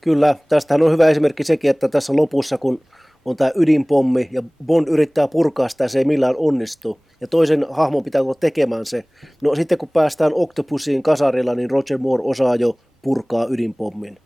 Kyllä, tästähän on hyvä esimerkki sekin, että tässä lopussa, kun on tämä ydinpommi ja Bond yrittää purkaa sitä, se ei millään onnistu. Ja toisen hahmon pitää tulla tekemään se. No sitten kun päästään Octopusiin kasarilla, niin Roger Moore osaa jo purkaa ydinpommin.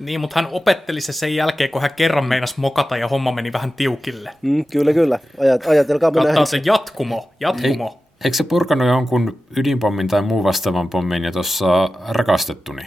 Niin, mutta hän opetteli se sen jälkeen, kun hän kerran meinasi mokata ja homma meni vähän tiukille. Mm, kyllä, kyllä. Ajat, ajatelkaa. Kattaa se jatkumo, jatkumo. Eikö se purkanut jonkun ydinpommin tai muu vastaavan pommin ja tuossa rakastettuni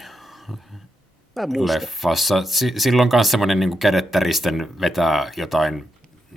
leffassa? S- silloin myös semmoinen niin kädettäristen vetää jotain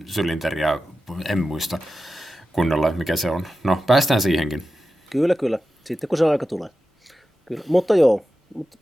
sylinteriä, en muista kunnolla, mikä se on. No, päästään siihenkin. Kyllä, kyllä. Sitten kun se aika tulee. Kyllä. Mutta joo, mutta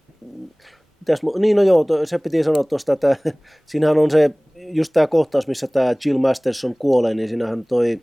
Mitäs, niin no joo, se piti sanoa tuosta, että siinähän on se, just tämä kohtaus, missä tämä Jill Masterson kuolee, niin siinähän toi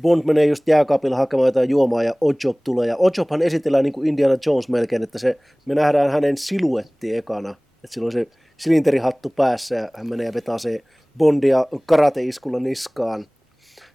Bond menee just jääkaapilla hakemaan jotain juomaa ja Ojob tulee. Ja Ojobhan esitellään niin kuin Indiana Jones melkein, että se, me nähdään hänen siluetti ekana. Että silloin se silinterihattu päässä ja hän menee ja vetää se Bondia karateiskulla niskaan.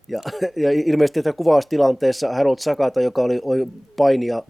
Ja, ja ilmeisesti että kuvaustilanteessa Harold Sakata, joka oli, painija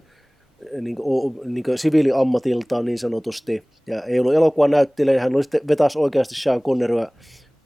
niin kuin, niin kuin siviiliammatiltaan niin sanotusti, ja ei ollut elokuvan näyttelijä, hän oli sitten vetäisi oikeasti Sean Conneryä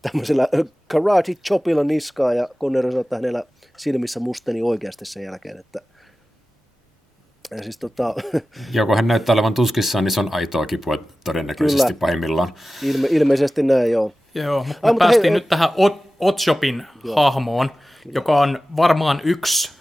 tämmöisellä karate chopilla niskaa, ja Connery sanoi, että hänellä silmissä musteni oikeasti sen jälkeen, että ja siis tota... Joko hän näyttää olevan tuskissaan, niin se on aitoa kipua todennäköisesti Kyllä. pahimmillaan. Ilme, ilmeisesti näin, joo. Joo, mutta Ai, me päästiin hei, nyt tähän Otshopin hahmoon, Kyllä. joka on varmaan yksi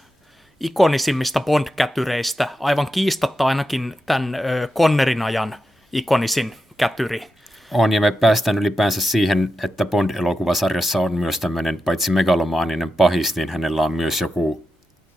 ikonisimmista Bond-kätyreistä, aivan kiistatta ainakin tämän Connerin ajan ikonisin kätyri. On, ja me päästään ylipäänsä siihen, että Bond-elokuvasarjassa on myös tämmöinen, paitsi megalomaaninen pahis, niin hänellä on myös joku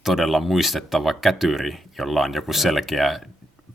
todella muistettava kätyri, jolla on joku selkeä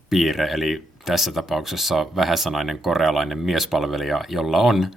piirre, eli tässä tapauksessa vähäsanainen korealainen miespalvelija, jolla on,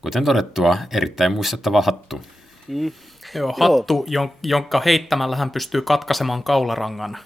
kuten todettua, erittäin muistettava hattu. Mm. Joo, hattu, Joo. jonka heittämällä hän pystyy katkaisemaan kaularangan.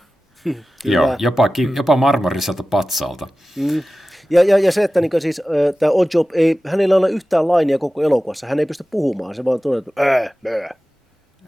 Joo, jopa, jopa marmoriselta patsalta. Mm. Ja, ja, ja se, että niin siis, äh, tämä Ojob ei, hänellä ei ole yhtään lainia koko elokuvassa, hän ei pysty puhumaan, se vaan tuntuu, että äh, äh.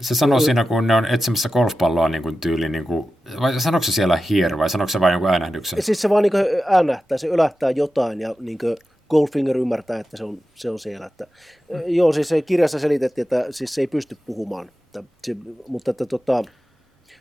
Se sanoo siinä, kun ne on etsimässä golfpalloa niin kuin tyyli, niin kuin, vai sanoiko se siellä here vai sanoiko se vain jonkun äänähdyksen? Siis se vaan niin äänähtää, se ylähtää jotain ja niin kuin Goldfinger ymmärtää, että se on, se on siellä. Että, mm. Joo, siis se kirjassa selitettiin, että siis se ei pysty puhumaan, että, se, mutta että, tota,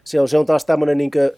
se, on, se on taas tämmöinen niin kuin,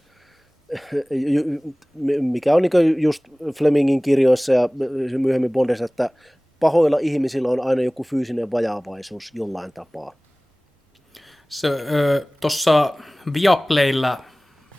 mikä on niin just Flemingin kirjoissa ja myöhemmin Bondissa, että pahoilla ihmisillä on aina joku fyysinen vajaavaisuus jollain tapaa. Se, tuossa Viaplaylla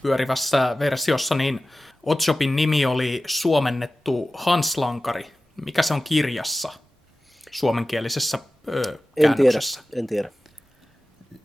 pyörivässä versiossa, niin Otshopin nimi oli suomennettu Hans Lankari. Mikä se on kirjassa suomenkielisessä ö, En tiedä, en tiedä.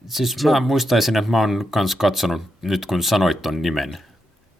Siis se... mä muistaisin, että mä oon kans katsonut, nyt kun sanoit ton nimen,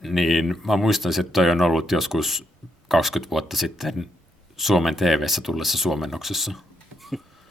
niin mä muistaisin, että toi on ollut joskus 20 vuotta sitten Suomen TV-ssä tullessa suomennoksessa.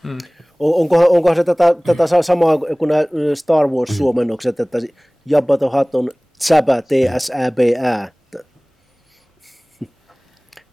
Hmm. Onkohan, onkohan se tätä, tätä samaa kuin nämä Star Wars-suomennokset, että Jabba the Hutt on Tsaba, T-S-Ä-B-Ä.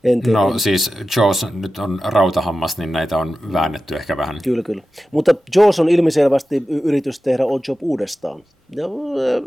En tiedä. No siis Jaws nyt on rautahammas, niin näitä on väännetty ehkä vähän. Kyllä, kyllä. Mutta Jaws on ilmiselvästi yritys tehdä Odd Job uudestaan. Ja,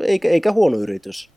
eikä, eikä huono yritys.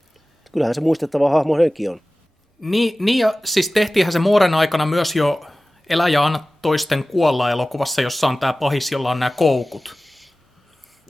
Kyllähän se muistettava hahmo hekin on. Niin, niin ja siis tehtiinhän se Mooren aikana myös jo Elä ja anna toisten kuolla elokuvassa, jossa on tämä pahis, jolla on nämä koukut.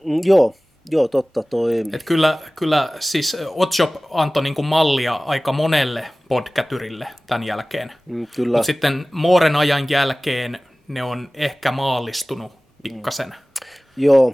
Mm, joo, joo, totta toi. Et kyllä, kyllä siis Otshop antoi niinku mallia aika monelle podcatyrille tämän jälkeen. Mm, kyllä. Mut sitten Mooren ajan jälkeen ne on ehkä maallistunut pikkasen. Mm. Joo.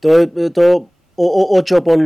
Toi, toi Ojob on,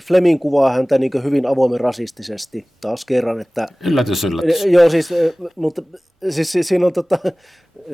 Fleming kuvaa häntä niin hyvin avoimen rasistisesti taas kerran. Että, yllätys, yllätys. Joo, siis, mutta siis, siinä on, tota,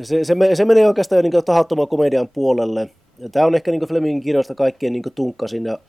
se, se, se, menee oikeastaan jo niin tahattoman komedian puolelle. Ja tämä on ehkä niin Flemingin kirjoista kaikkein niin tunkkasin ja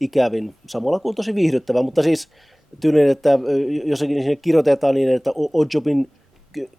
ikävin, samalla kuin tosi viihdyttävä, mutta siis tyylinen, että jossakin siinä kirjoitetaan niin, että Ojobin,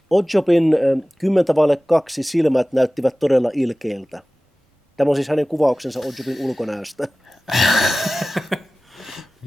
Ojobin kymmentä vaille kaksi silmät näyttivät todella ilkeiltä. Tämä on siis hänen kuvauksensa Ojobin ulkonäöstä.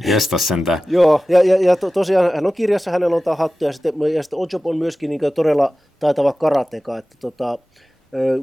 Jesta sentään. Joo, ja, ja, ja to, tosiaan hän on kirjassa, hänellä on tämä hattu, ja sitten, ja sitten Ojob on myöskin niin todella taitava karateka, että tota,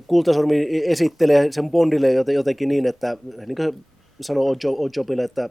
Kultasormi esittelee sen Bondille jotenkin niin, että niin kuin sanoo Ojobille, että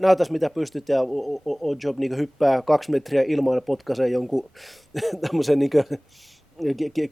näytäs mitä pystyt, ja Ojob niin hyppää kaksi metriä ilmaan ja potkaisee jonkun tämmöisen niin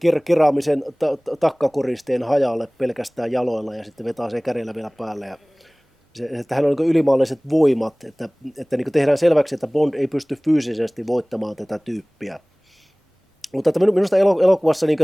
ker- keraamisen ta- takkakoristeen hajalle pelkästään jaloilla ja sitten vetää se kädellä vielä päälle. Ja se, että hän on niin ylimaalliset voimat, että, että niin tehdään selväksi, että Bond ei pysty fyysisesti voittamaan tätä tyyppiä. Mutta että minusta elokuvassa niin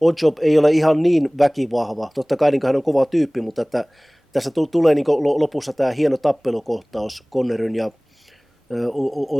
Oddjob ei ole ihan niin väkivahva. Totta kai niin hän on kova tyyppi, mutta että tässä tulee niin lopussa tämä hieno tappelukohtaus Conneryn ja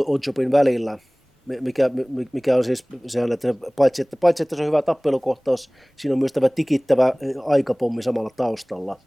Oddjobin välillä – mikä, mikä on siis sehän, että paitsi, että paitsi että se on hyvä tappelukohtaus, siinä on myös tämä tikittävä aikapommi samalla taustalla.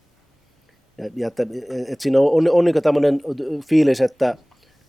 Ja, ja että, että siinä on, on, on niin tämmöinen fiilis, että,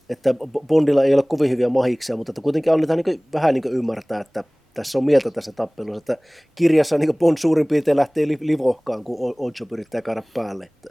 että Bondilla ei ole kovin hyviä mahiksia, mutta että kuitenkin annetaan niin vähän niin ymmärtää, että tässä on mieltä tässä tappelussa. Että kirjassa niin Bond suurin piirtein lähtee livohkaan, kun Ojo yrittää käydä päälle. Että.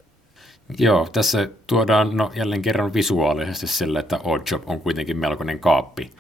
Joo, tässä tuodaan no, jälleen kerran visuaalisesti sille, että Oddjob on kuitenkin melkoinen kaappi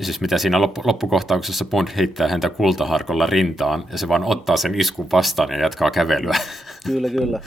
siis mitä siinä loppu, loppukohtauksessa Bond heittää häntä kultaharkolla rintaan, ja se vaan ottaa sen iskun vastaan ja jatkaa kävelyä. Kyllä, kyllä.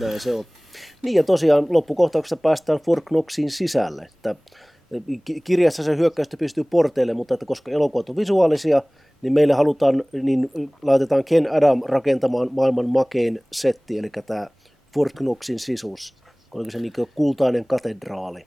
näin se on. Niin ja tosiaan loppukohtauksessa päästään Fort Knoxiin sisälle. Että kirjassa se hyökkäystä pystyy porteille, mutta että koska elokuvat on visuaalisia, niin meille halutaan, niin laitetaan Ken Adam rakentamaan maailman makein setti, eli tämä Fort Knoxin sisus. Oliko se niin kultainen katedraali?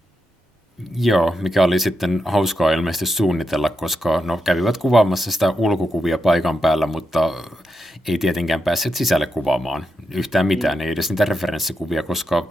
Joo, mikä oli sitten hauskaa ilmeisesti suunnitella, koska no, kävivät kuvaamassa sitä ulkokuvia paikan päällä, mutta ei tietenkään päässeet sisälle kuvaamaan yhtään mitään, ei edes niitä referenssikuvia, koska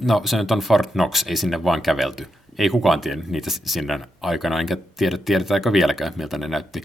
no, se nyt on Fort Knox, ei sinne vaan kävelty. Ei kukaan tiennyt niitä sinne aikana, enkä tiedä, tiedetäänkö vieläkään, miltä ne näytti.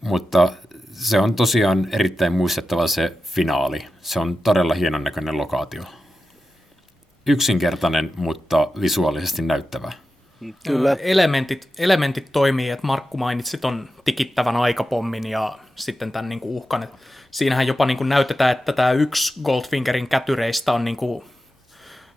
Mutta se on tosiaan erittäin muistettava se finaali. Se on todella hienon näköinen lokaatio yksinkertainen, mutta visuaalisesti näyttävä. Kyllä. Elementit, elementit toimii, että Markku mainitsi ton tikittävän aikapommin ja sitten tämän niin kuin uhkan. Että siinähän jopa niin kuin näytetään, että tämä yksi Goldfingerin kätyreistä on niin kuin,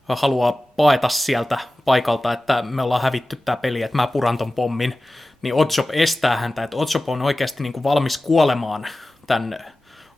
haluaa paeta sieltä paikalta, että me ollaan hävitty tämä peli, että mä puran ton pommin. Niin Oddjob estää häntä, että Oddjob on oikeasti niin kuin valmis kuolemaan tämän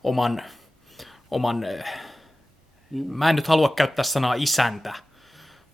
oman, oman mä en nyt halua käyttää sanaa isäntä,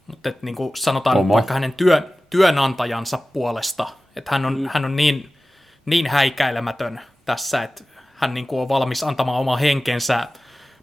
mutta että niin kuin sanotaan Omo. vaikka hänen työ, työnantajansa puolesta, että hän on, mm. hän on niin, niin häikäilemätön tässä, että hän niin kuin on valmis antamaan oma henkensä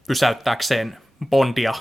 pysäyttääkseen Bondia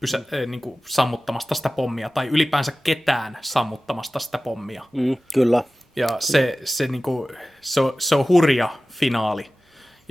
pysä, mm. niin kuin sammuttamasta sitä pommia, tai ylipäänsä ketään sammuttamasta sitä pommia. Mm, kyllä. Ja se, se, niin kuin, se, on, se on hurja finaali.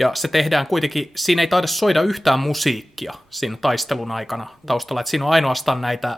Ja se tehdään kuitenkin, siinä ei taida soida yhtään musiikkia siinä taistelun aikana taustalla, että siinä on ainoastaan näitä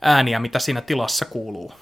ääniä, mitä siinä tilassa kuuluu.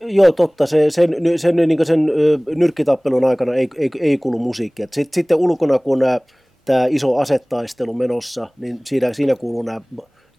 Joo, totta. Se, sen, sen, niin sen nyrkkitappelun aikana ei, ei, ei kuulu musiikkia. Sitten, sitten ulkona, kun nämä, tämä iso asettaistelu menossa, niin siinä, siinä kuuluu nämä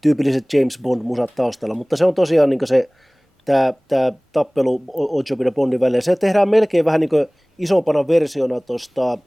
tyypilliset James Bond-musat taustalla. Mutta se on tosiaan niin se, tämä, tämä tappelu Ojobin ja Bondin välillä. Se tehdään melkein vähän niin isompana versiona tuosta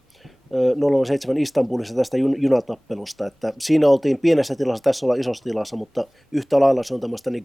007 Istanbulissa tästä jun- junatappelusta, että siinä oltiin pienessä tilassa, tässä ollaan isossa tilassa, mutta yhtä lailla se on tämmöistä niin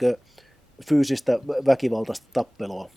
fyysistä väkivaltaista tappelua.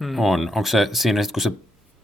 Hmm. On. Onko se siinä sitten, kun se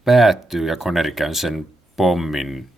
päättyy ja Connery käy sen pommin,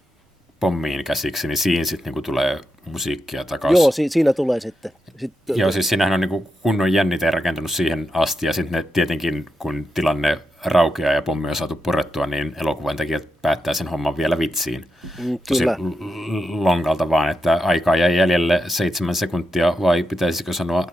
pommiin käsiksi, niin siinä sitten niinku tulee musiikkia takaisin. Joo, si- siinä tulee sitten. sitten Joo, siis siinähän on niinku kunnon jännite rakentunut siihen asti, ja sitten tietenkin, kun tilanne raukeaa ja pommi on saatu purettua, niin elokuvan tekijät päättää sen homman vielä vitsiin. Mm, Tosi lonkalta vaan, että aikaa jäi jäljelle seitsemän sekuntia, vai pitäisikö sanoa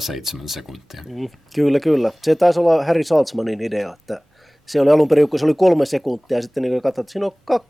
007 sekuntia? Mm, kyllä, kyllä. Se taisi olla Harry Saltzmanin idea, että se oli alun perin, kun se oli kolme sekuntia, ja sitten niin katsoit, että siinä on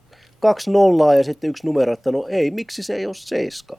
kaksi nollaa ja sitten yksi numero, että no ei, miksi se ei ole seiska?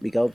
Mikä on,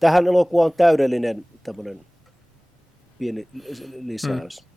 tähän elokuvaan täydellinen tämmöinen pieni lisäys. Mm.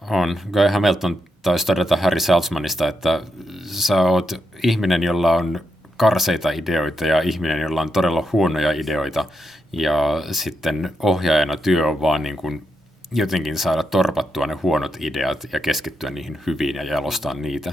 On. Guy Hamilton taisi todeta Harry Salzmanista, että sä oot ihminen, jolla on karseita ideoita ja ihminen, jolla on todella huonoja ideoita. Ja sitten ohjaajana työ on vaan niin kuin jotenkin saada torpattua ne huonot ideat ja keskittyä niihin hyviin ja jalostaa niitä.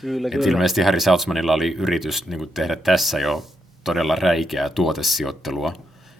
Kyllä, Et kyllä. Ilmeisesti Harry Saltzmanilla oli yritys niin kuin tehdä tässä jo todella räikeää tuotesijoittelua,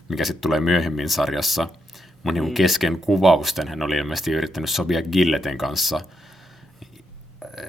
mikä sitten tulee myöhemmin sarjassa – mun niin. kesken kuvausten hän oli ilmeisesti yrittänyt sopia Gilleten kanssa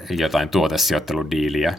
jotain tuotesijoitteludiiliä.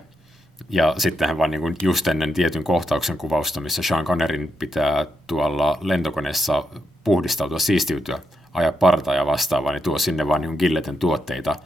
Ja sitten hän vaan niin kuin just ennen tietyn kohtauksen kuvausta, missä Sean Connerin pitää tuolla lentokoneessa puhdistautua, siistiytyä, ajaa partaa ja vastaavaa, niin tuo sinne vaan niin Gilleten tuotteita.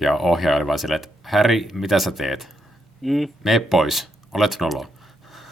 Ja ohjaaja oli vaan silleen, että Harry, mitä sä teet? Mm. Mene pois, olet nolo.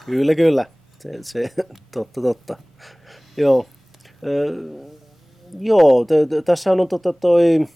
Kyllä, kyllä. Se, se, totta, totta. Joo. Joo, t- t- tässä on tota toi...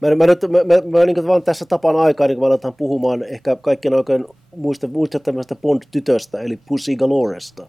Mä, mä, nyt, mä, mä, mä niin vaan tässä tapaan aikaa, niin kun me aletaan puhumaan ehkä kaikkien oikein muista, muista tämmöistä Bond-tytöstä, eli Pussy Galoresta.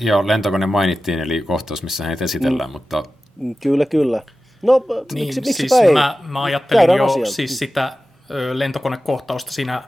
Joo, lentokone mainittiin, eli kohtaus, missä hänet esitellään, mm. mutta... Mm, kyllä, kyllä. No, niin, miksi, miksi siis ei? Mä, mä ajattelin jo asiaan. siis sitä ö, lentokonekohtausta siinä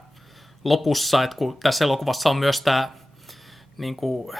lopussa, että kun tässä elokuvassa on myös tämä niin kuin,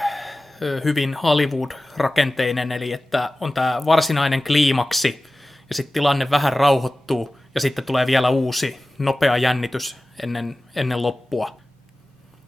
hyvin Hollywood-rakenteinen, eli että on tämä varsinainen kliimaksi, ja sitten tilanne vähän rauhoittuu, ja sitten tulee vielä uusi nopea jännitys ennen, ennen loppua.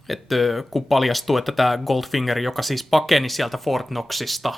Et, kun paljastuu, että tämä Goldfinger, joka siis pakeni sieltä Fort Knoxista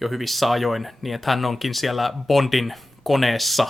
jo hyvissä ajoin, niin että hän onkin siellä Bondin koneessa,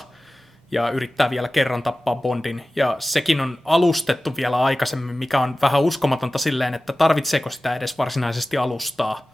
ja yrittää vielä kerran tappaa Bondin. Ja sekin on alustettu vielä aikaisemmin, mikä on vähän uskomatonta silleen, että tarvitseeko sitä edes varsinaisesti alustaa.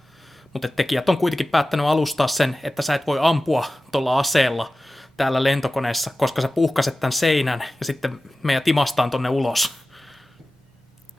Mutta tekijät on kuitenkin päättänyt alustaa sen, että sä et voi ampua tuolla aseella täällä lentokoneessa, koska sä puhkaset tämän seinän ja sitten meidän timastaan tonne ulos.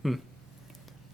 Hmm.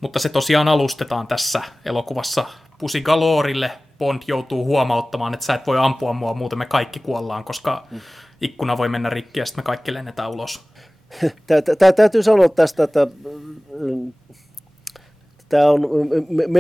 Mutta se tosiaan alustetaan tässä elokuvassa Pusi Galorille. Bond joutuu huomauttamaan, että sä et voi ampua mua, muuten me kaikki kuollaan, koska hmm. Ikkuna voi mennä rikki ja sitten me kaikki lennetään ulos. Tämä täytyy sanoa tästä, että tämä on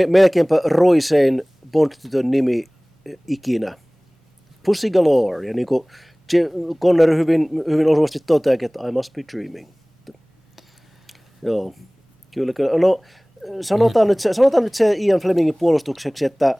melkeinpä roisein Bond-tytön nimi ikinä. Pussy Galore. Ja niin kuin Conner hyvin, hyvin osuvasti toteaa, että I must be dreaming. Joo, kyllä, kyllä. No, sanotaan, mm. nyt se, sanotaan nyt se Ian Flemingin puolustukseksi, että,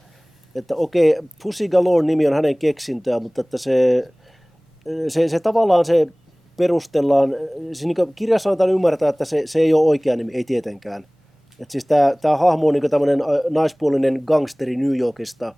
että okei, Pussy Galore-nimi on hänen keksintöä, mutta että se, se, se tavallaan se perustellaan, se niin kirjassa annetaan ymmärtää, että se, se ei ole oikea nimi, ei tietenkään. Et siis tämä, hahmo on niin tämmöinen naispuolinen gangsteri New Yorkista,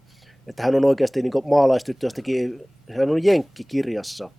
että hän on oikeasti niin maalaistyttö jostakin, hän on jenkki kirjassa.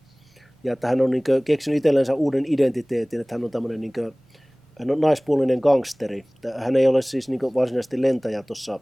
Ja että hän on niin keksinyt itsellensä uuden identiteetin, että hän on tämmöinen niin kuin, hän on naispuolinen gangsteri. Hän ei ole siis niin varsinaisesti lentäjä tuossa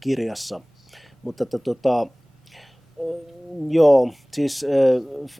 kirjassa. Mutta että, tota, joo, siis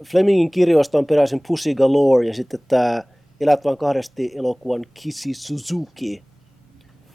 Flemingin kirjoista on peräisin Pussy Galore ja sitten tämä Elät vain kahdesti elokuvan Kissy Suzuki.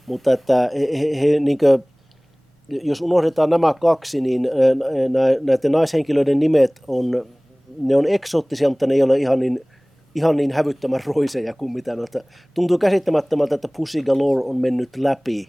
Mutta että he, he, niin kuin, jos unohdetaan nämä kaksi, niin näiden naishenkilöiden nimet on, ne on eksoottisia, mutta ne ei ole ihan niin, ihan niin hävyttömän roiseja kuin mitä noita. Tuntuu käsittämättömältä, että Pussy Galore on mennyt läpi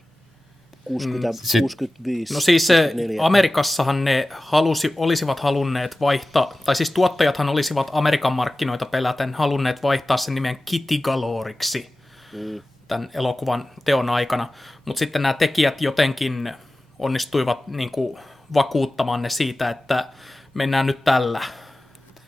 60, mm, 65. No siis se, Amerikassahan ne halusi, olisivat halunneet vaihtaa, tai siis tuottajathan olisivat Amerikan markkinoita peläten halunneet vaihtaa sen nimen Kitty Galoriksi mm. tämän elokuvan teon aikana, mutta sitten nämä tekijät jotenkin onnistuivat niin kuin, vakuuttamaan ne siitä, että mennään nyt tällä.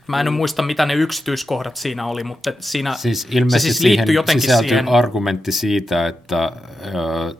Mä en mm. muista, mitä ne yksityiskohdat siinä oli, mutta siinä siis ilmeisesti se siis liittyi jotenkin siihen... argumentti siitä, että ö,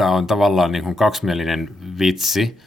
tämä on tavallaan niin kuin kaksimielinen vitsi,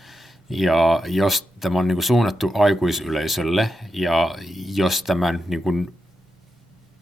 ja jos tämä on niin kuin suunnattu aikuisyleisölle, ja jos tämän niin kuin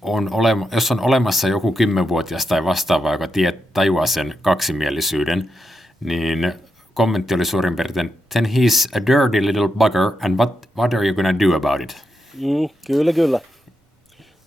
on olema, jos on olemassa joku kymmenvuotias tai vastaava, joka tie, tajuaa sen kaksimielisyyden, niin kommentti oli suurin piirtein, then he's a dirty little bugger, and what, what are you gonna do about it? Mm, kyllä, kyllä.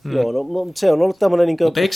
Hmm. Joo, no, no, se on ollut tämmöinen... Niin kuin, eikö,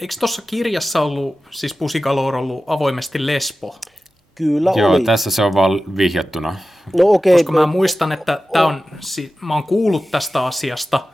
eikö tuossa kirjassa ollut, siis Pusikalor ollut avoimesti lesbo? Kyllä Joo, oli. tässä se on vaan vihjattuna. No okei. Okay, Koska mä muistan, että tää on, mä oon kuullut tästä asiasta,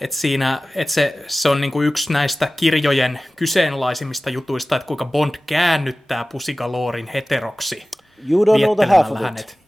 että siinä, että se, se on niinku yksi näistä kirjojen kyseenalaisimmista jutuista, että kuinka Bond käännyttää Pusigalorin heteroksi. You don't know the half of hänet.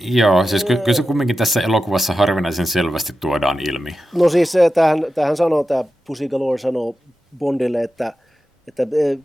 Joo, siis ky- kyllä se kumminkin tässä elokuvassa harvinaisen selvästi tuodaan ilmi. No siis tähän, tähän sanoo, tämä Pussy Galore sanoo Bondille, että, että eh,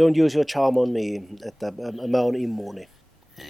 don't use your charm on me, että mä oon immuuni.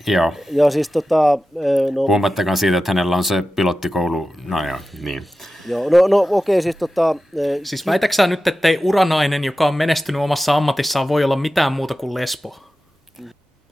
Joo. Ja siis tota... Eh, no, Puhumattakaan siitä, että hänellä on se pilottikoulu, no joo, niin. Joo, no, no okei, okay, siis tota... Eh, siis väitäksä nyt, ettei uranainen, joka on menestynyt omassa ammatissaan, voi olla mitään muuta kuin lesbo?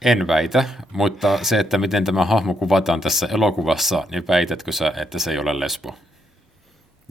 En väitä, mutta se, että miten tämä hahmo kuvataan tässä elokuvassa, niin väitätkö sä, että se ei ole lesbo?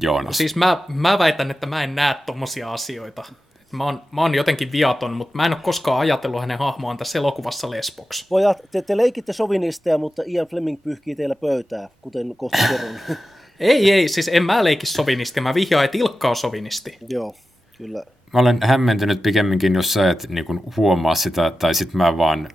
Joonas. No siis mä, mä väitän, että mä en näe tommosia asioita. Mä oon, mä oon jotenkin viaton, mutta mä en ole koskaan ajatellut hänen hahmoaan tässä elokuvassa lesboksi. Pojat, te, te leikitte sovinisteja, mutta Ian Fleming pyyhkii teillä pöytää, kuten kohta kerron. ei, ei, siis en mä leiki sovinisti, mä vihjaan, että Ilkka on sovinisti. Joo, kyllä. Mä olen hämmentynyt pikemminkin, jos sä et niin kuin, huomaa sitä, tai sitten mä vaan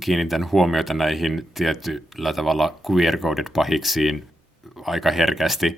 kiinnitän huomiota näihin tietyllä tavalla queer-coded pahiksiin aika herkästi.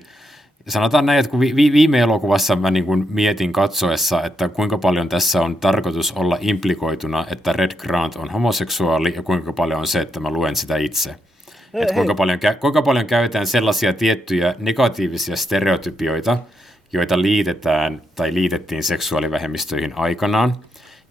Sanotaan näin, että kun vi- viime elokuvassa mä niin kuin mietin katsoessa, että kuinka paljon tässä on tarkoitus olla implikoituna, että Red Grant on homoseksuaali, ja kuinka paljon on se, että mä luen sitä itse. Että kuinka, paljon, kuinka paljon käytetään sellaisia tiettyjä negatiivisia stereotypioita, joita liitetään tai liitettiin seksuaalivähemmistöihin aikanaan,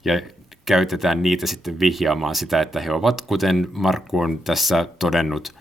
ja käytetään niitä sitten vihjaamaan sitä, että he ovat, kuten Markku on tässä todennut,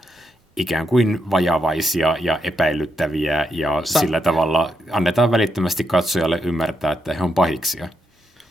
ikään kuin vajavaisia ja epäilyttäviä, ja Sa- sillä tavalla annetaan välittömästi katsojalle ymmärtää, että he on pahiksia.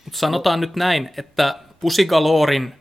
Mutta sanotaan nyt näin, että Pusigalorin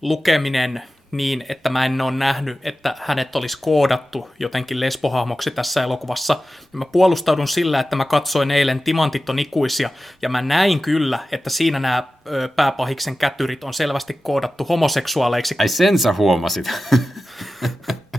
lukeminen niin, että mä en ole nähnyt, että hänet olisi koodattu jotenkin lesbohahmoksi tässä elokuvassa. Mä puolustaudun sillä, että mä katsoin eilen Timantit on ikuisia, ja mä näin kyllä, että siinä nämä pääpahiksen kätyrit on selvästi koodattu homoseksuaaleiksi. Ai sen sä huomasit.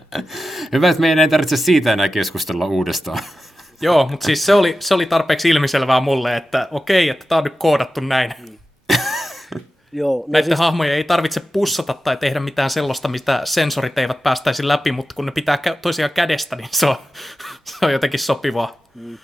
Hyvä, että meidän ei tarvitse siitä enää keskustella uudestaan. Joo, mutta siis se oli, se oli tarpeeksi ilmiselvää mulle, että okei, että tämä on nyt koodattu näin. Joo, no Näiden siis... hahmoja ei tarvitse pussata tai tehdä mitään sellaista, mistä sensorit eivät päästäisi läpi, mutta kun ne pitää toisiaan kädestä, niin se on, se on jotenkin sopivaa. Mm.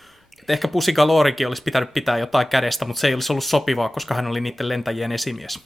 Ehkä Pussy Galorikin olisi pitänyt pitää jotain kädestä, mutta se ei olisi ollut sopivaa, koska hän oli niiden lentäjien esimies.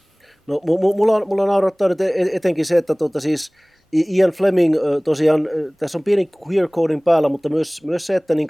No, m- mulla, on, mulla on naurattaa nyt e-, etenkin se, että tuota, siis Ian Fleming tosiaan, tässä on pieni queer coding päällä, mutta myös, myös se, että niin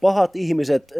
pahat ihmiset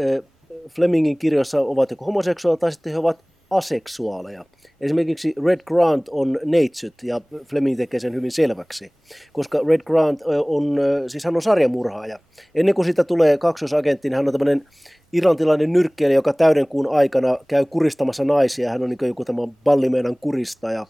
Flemingin kirjoissa ovat joko homoseksuaaleja tai sitten he ovat aseksuaaleja. Esimerkiksi Red Grant on neitsyt ja Fleming tekee sen hyvin selväksi, koska Red Grant on, siis hän on sarjamurhaaja. Ennen kuin siitä tulee kaksosagentti, niin hän on tämmöinen irlantilainen nyrkkeilijä, joka täyden kuun aikana käy kuristamassa naisia. Hän on niin joku tämä ballimeenan kuristaja.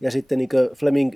Ja sitten niin Fleming,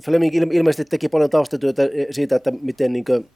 Fleming ilmeisesti teki paljon taustatyötä siitä, että miten niin kuin,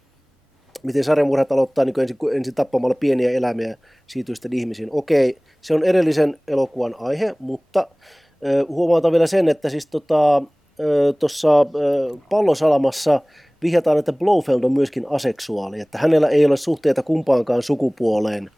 miten sarjamurhat aloittaa niin ensin, ensin tappamalla pieniä eläimiä siityisten ihmisiin. Okei, se on edellisen elokuvan aihe, mutta äh, huomautan vielä sen, että siis tota, tuossa äh, pallosalamassa vihjataan, että Blofeld on myöskin aseksuaali, että hänellä ei ole suhteita kumpaankaan sukupuoleen.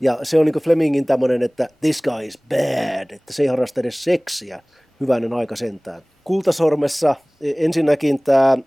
Ja se on niin Flemingin tämmöinen, että this guy is bad, että se ei harrasta edes seksiä. Hyvänen aika sentään. Kultasormessa e, ensinnäkin tämä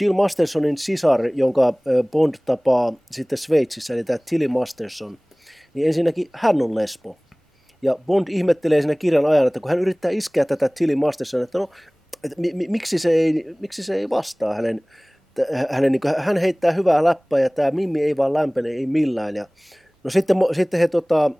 Jill Mastersonin sisar, jonka Bond tapaa sitten Sveitsissä, eli tämä Tilly Masterson, niin ensinnäkin hän on lesbo. Ja Bond ihmettelee siinä kirjan ajan, että kun hän yrittää iskeä tätä Tilly Mastersonia, että no, että mi, mi, miksi, se ei, miksi se ei vastaa hänen, hänen niin kuin, hän heittää hyvää läppää ja tämä Mimmi ei vaan lämpene, ei millään. Ja, no sitten, sitten he, tota,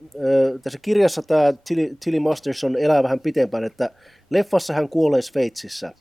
tässä kirjassa tämä Tilly, Tilly Masterson elää vähän pitempään, että leffassa hän kuolee Sveitsissä.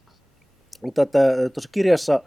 Mutta tuossa kirjassa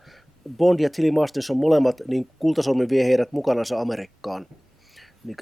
Bond ja Tilly Masters on molemmat, niin kultasolmi vie heidät mukanansa Amerikkaan. Niin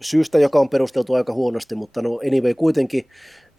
syystä, joka on perusteltu aika huonosti, mutta no anyway kuitenkin.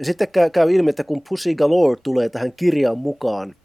Sitten käy, ilmi, että kun Pussy Galore tulee tähän kirjaan mukaan,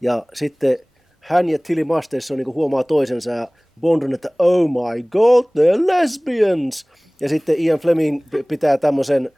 ja sitten hän ja Tilly Masters on, niin huomaa toisensa, ja Bond on, että oh my god, they're lesbians! Ja sitten Ian Fleming pitää tämmöisen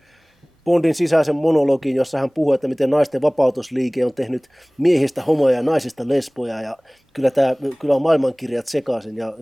Bondin sisäisen monologin, jossa hän puhuu, että miten naisten vapautusliike on tehnyt miehistä homoja ja naisista lesboja ja kyllä, tämä, kyllä on maailmankirjat sekaisin ja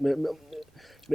me, me,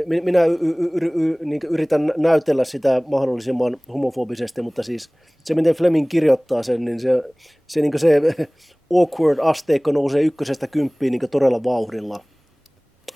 me, minä y, y, y, niin yritän näytellä sitä mahdollisimman homofobisesti, mutta siis se, miten Fleming kirjoittaa sen, niin se, se, niin se awkward-asteikko nousee ykkösestä kymppiin niin todella vauhdilla.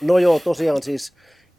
No joo, tosiaan siis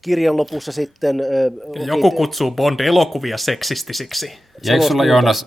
kirjan lopussa sitten... Okay, Joku kutsuu Bond-elokuvia seksistisiksi. Jäikö sulla, Joonas,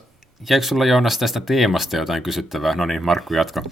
jäikö sulla Joonas tästä teemasta jotain kysyttävää? No niin, Markku, jatka.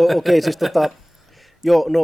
Okei, okay, siis tota, joo, no,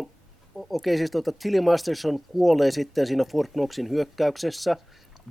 okei, okay, siis tota, Tilly Masterson kuolee sitten siinä Fort Knoxin hyökkäyksessä.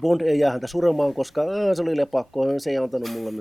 Bond ei jää häntä suremaan, koska äh, se oli lepakko, se ei antanut mulle,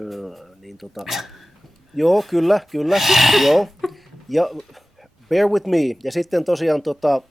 niin tota, joo, kyllä, kyllä, joo, ja bear with me, ja sitten tosiaan tota,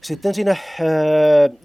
sitten siinä äh,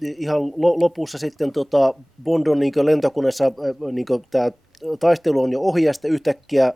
ihan lopussa sitten tota Bondon niin lentokoneessa äh, niin tämä taistelu on jo ohi ja sitten yhtäkkiä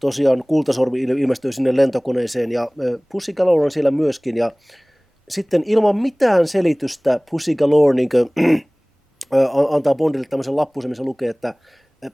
tosiaan kultasormi ilmestyy sinne lentokoneeseen ja äh, Pussy Galore on siellä myöskin ja sitten ilman mitään selitystä Pussy Galore niin kuin, äh, antaa Bondille tämmöisen lappusen, missä lukee, että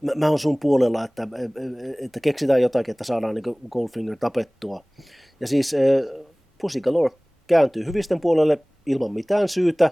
mä, mä oon sun puolella, että, että keksitään jotakin, että saadaan niin Goldfinger tapettua. Ja siis äh, Pussy Galore kääntyy hyvisten puolelle ilman mitään syytä,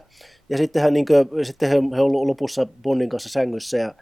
ja sitten hän, niin kuin, sitten he, he on lopussa Bondin kanssa sängyssä, ja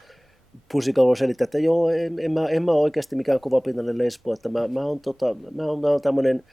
Pusikalo selittää, että joo, en, en, mä, en mä oikeasti mikään kovapintainen lesbo, että mä, mä oon, tota, mä oon, mä oon tämmöinen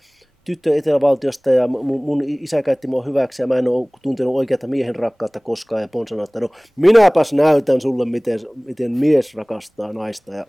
tyttö Etelävaltiosta ja mun, mun isä käytti mua hyväksi ja mä en ole tuntenut oikeata miehen rakkautta koskaan ja Bond sanoi, että no minäpäs näytän sulle, miten, miten mies rakastaa naista. Ja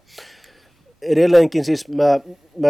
edelleenkin siis mä, mä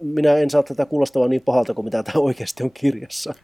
minä en saa tätä kuulostavaa niin pahalta kuin mitä tämä oikeasti on kirjassa.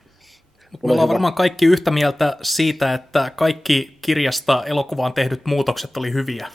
Mutta me ollaan hyvä. varmaan kaikki yhtä mieltä siitä, että kaikki kirjasta elokuvaan tehdyt muutokset oli hyviä.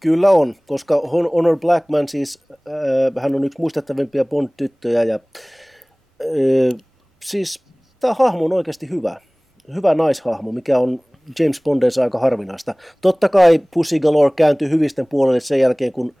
Kyllä on, koska Honor Blackman siis, äh, hän on yksi muistettavimpia Bond-tyttöjä ja äh, siis tämä hahmo on oikeasti hyvä. Hyvä naishahmo, mikä on James Bondeissa aika harvinaista. Totta kai Pussy Galore kääntyi hyvisten puolelle sen jälkeen, kun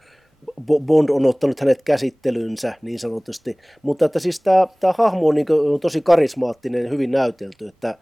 Bond on ottanut hänet käsittelynsä niin sanotusti. Mutta että siis tämä, tämä hahmo on, niin kuin, tosi karismaattinen ja hyvin näytelty. Että,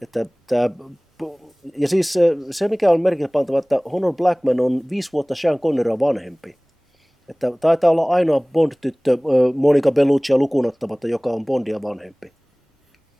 että tämä, ja siis se, mikä on merkillä pantava, että Honor Blackman on viisi vuotta Sean Conneria vanhempi. Että taitaa olla ainoa Bond-tyttö Monica Belluccia lukunottamatta, joka on Bondia vanhempi.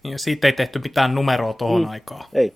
Ja siitä ei tehty mitään numeroa tuohon mm. aikaan. Ei.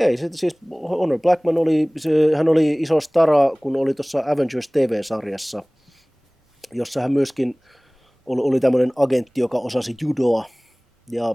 Ei, se, siis Honor Blackman oli, se, hän oli iso stara, kun oli tuossa Avengers TV-sarjassa, jossa hän myöskin oli, oli tämmöinen agentti, joka osasi judoa. Ja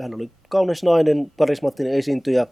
hän oli kaunis nainen, karismaattinen esiintyjä.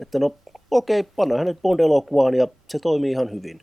Että no okei, okay, panna hänet Bond-elokuvaan ja se toimii ihan hyvin.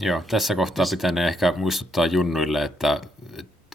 Joo, tässä kohtaa pitää ehkä muistuttaa junnuille, että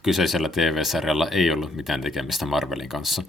kyseisellä TV-sarjalla ei ollut mitään tekemistä Marvelin kanssa.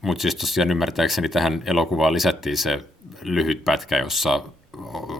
Mutta siis tosiaan ymmärtääkseni tähän elokuvaan lisättiin se lyhyt pätkä, jossa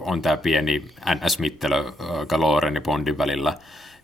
on tämä pieni NS-mittelö Galoren ja Bondin välillä,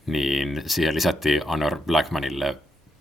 niin siihen lisättiin Honor Blackmanille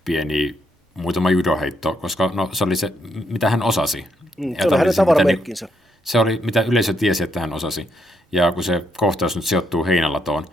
pieni muutama judoheitto, koska no, se oli se, mitä hän osasi. Mm, se oli hänen tavaramerkkinsä. Se oli, mitä yleisö tiesi, että hän osasi. Ja kun se kohtaus nyt sijoittuu heinälatoon,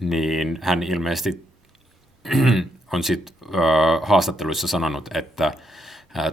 niin hän ilmeisesti on sitten haastatteluissa sanonut, että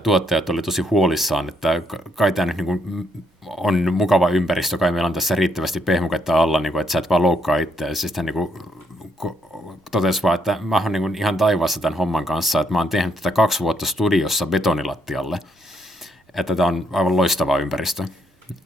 tuottajat oli tosi huolissaan, että kai tämä nyt niin kuin on mukava ympäristö, kai meillä on tässä riittävästi pehmuketta alla, niin kuin, että sä et vaan loukkaa itseä. Siis hän niin kuin, totesi vaan, että mä oon niin ihan taivaassa tämän homman kanssa, että mä oon tehnyt tätä kaksi vuotta studiossa betonilattialle, että tämä on aivan loistava ympäristö.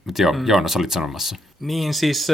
Mutta joo, mm. Joonas olit sanomassa. Niin siis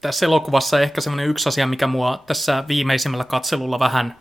tässä elokuvassa ehkä semmoinen yksi asia, mikä mua tässä viimeisimmällä katselulla vähän,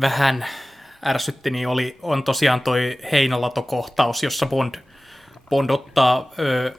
vähän ärsytti, niin oli, on tosiaan toi heinälato-kohtaus, jossa Bond, Bond ottaa ö,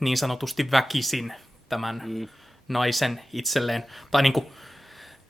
niin sanotusti väkisin tämän mm. naisen itselleen. Tai niin kuin,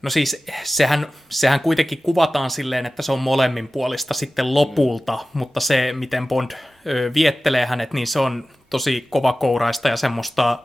no siis sehän, sehän kuitenkin kuvataan silleen, että se on molemmin puolista sitten lopulta, mm. mutta se, miten Bond ö, viettelee hänet, niin se on tosi kovakouraista ja semmoista,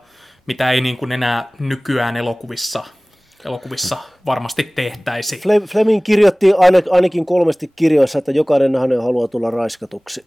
mitä ei niin kuin enää nykyään elokuvissa elokuvissa varmasti tehtäisi. Fleming kirjoitti ainakin kolmesti kirjoissa, että jokainen hänen haluaa tulla raiskatuksi.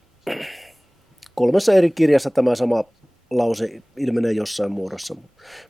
Kolmessa eri kirjassa tämä sama lause ilmenee jossain muodossa.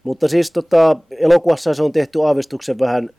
Mutta siis tota, elokuvassa se on tehty aavistuksen vähän,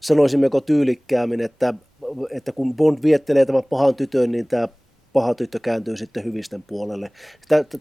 sanoisimmeko tyylikkäämmin, että, että kun Bond viettelee tämän pahan tytön, niin tämä paha tyttö kääntyy sitten hyvisten puolelle.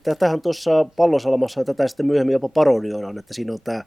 Tätähän tuossa pallosalmassa tätä sitten myöhemmin jopa parodioidaan, että siinä on tämä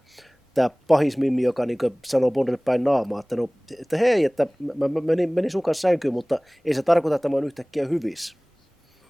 tämä pahis mimmi, joka niin sanoo Bondille päin naamaa, että, no, että hei, että mä, mä menin, menin sun kanssa sänkyyn, mutta ei se tarkoita, että mä oon yhtäkkiä hyvissä.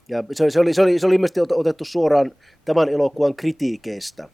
Ja se, se, oli, se, oli, se oli ilmeisesti otettu suoraan tämän elokuvan kritiikeistä.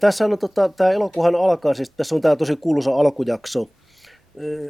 Tässä on tota, tämä elokuhan alkaa, siis tässä on tämä tosi kuuluisa alkujakso,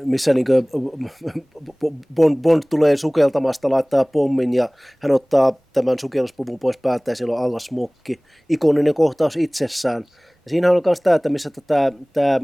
missä niin Bond, Bond tulee sukeltamasta, laittaa pommin ja hän ottaa tämän sukelluspuvun pois päältä ja siellä on alla smokki. Ikoninen kohtaus itsessään. Ja siinä on myös tämä, että missä tämä, tämä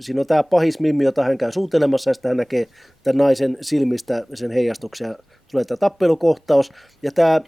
siinä on tämä pahis mimmi, jota hän käy suutelemassa, ja sitten hän näkee tämän naisen silmistä sen heijastuksia. Tulee tämä tappelukohtaus, ja tämä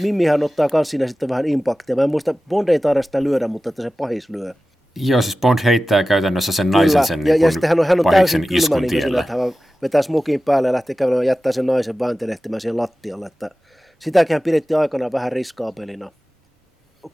mimmihän ottaa myös siinä sitten vähän impaktia. Mä en muista, Bond ei tarvitse sitä lyödä, mutta että se pahis lyö. Joo, siis Bond heittää käytännössä sen Kyllä. naisen sen ja, niin ja sitten hän on, hän on täysin kylmä, niin sillä, että hän vetää smokin päälle ja lähtee kävelemään ja jättää sen naisen vääntelehtimään siihen lattialle. Että sitäkin pidettiin aikana vähän riskaapelina.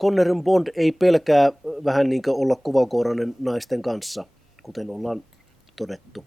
Connerin Bond ei pelkää vähän niin kuin olla kuvakourainen naisten kanssa, kuten ollaan todettu.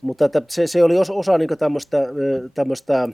Mutta että se, se oli osa niin tämmöistä, tämmöistä,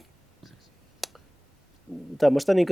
tämmöistä niin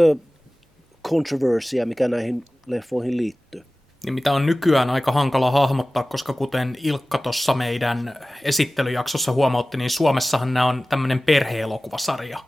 controversia, mikä näihin leffoihin liittyy. Niin mitä on nykyään aika hankala hahmottaa, koska kuten Ilkka tuossa meidän esittelyjaksossa huomautti, niin Suomessahan nämä on tämmöinen perheelokuvasarja.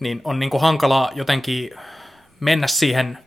Niin on niin kuin hankala jotenkin mennä siihen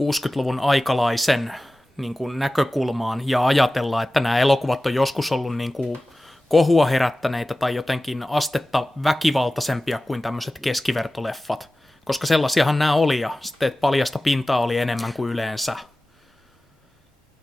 60-luvun aikalaisen niin kuin näkökulmaan ja ajatella, että nämä elokuvat on joskus ollut niin kuin kohua herättäneitä tai jotenkin astetta väkivaltaisempia kuin tämmöiset keskivertoleffat. Koska sellaisiahan nämä oli ja sitten paljasta pintaa oli enemmän kuin yleensä.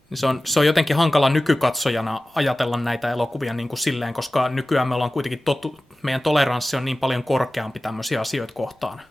Niin se on, se on jotenkin hankala nykykatsojana ajatella näitä elokuvia niin kuin silleen, koska nykyään me ollaan kuitenkin totu, meidän toleranssi on niin paljon korkeampi tämmöisiä asioita kohtaan.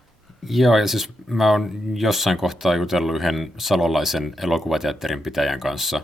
Joo, ja siis mä oon jossain kohtaa jutellut yhden salolaisen elokuvateatterin pitäjän kanssa,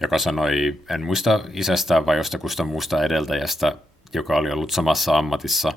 joka sanoi, en muista isästään vai jostakusta muusta edeltäjästä, joka oli ollut samassa ammatissa,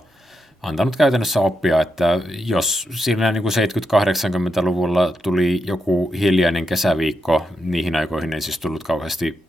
antanut käytännössä oppia, että jos siinä niin 70-80-luvulla tuli joku hiljainen kesäviikko, niihin aikoihin ei siis tullut kauheasti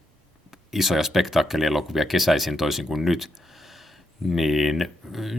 isoja spektaakkelielokuvia kesäisin toisin kuin nyt, niin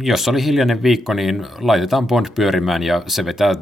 jos oli hiljainen viikko, niin laitetaan Bond pyörimään ja se vetää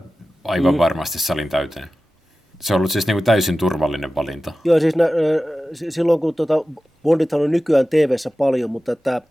aivan mm. varmasti salin täyteen. Se on ollut siis niin kuin täysin turvallinen valinta. Joo, siis nä, silloin kun tuota, Bondit on nykyään tv paljon, mutta että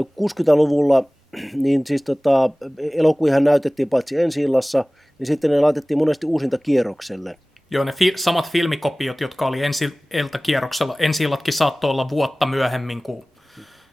60-luvulla niin siis tota, elokuvihan näytettiin paitsi ensi illassa, niin sitten ne laitettiin monesti uusinta kierrokselle. Joo, ne fi- samat filmikopiot, jotka oli ensi kierroksella, ensi illatkin saattoi olla vuotta myöhemmin kuin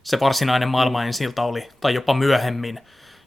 se varsinainen maailma ensi oli, tai jopa myöhemmin.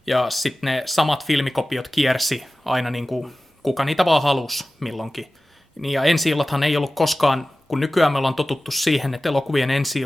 Ja sitten ne samat filmikopiot kiersi aina niin kuin kuka niitä vaan halusi milloinkin. Niin ja ensi ei ollut koskaan, kun nykyään me ollaan totuttu siihen, että elokuvien ensi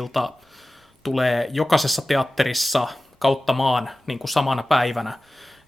tulee jokaisessa teatterissa kautta maan niin kuin samana päivänä.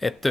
Että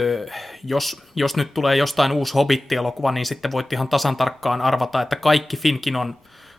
jos, jos nyt tulee jostain uusi Hobbit-elokuva, niin sitten voit ihan tasan tarkkaan arvata, että kaikki Finkin on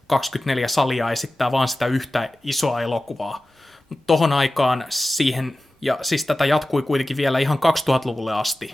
24 salia esittää vaan sitä yhtä isoa elokuvaa. Tohon aikaan siihen, ja siis tätä jatkui kuitenkin vielä ihan 2000-luvulle asti,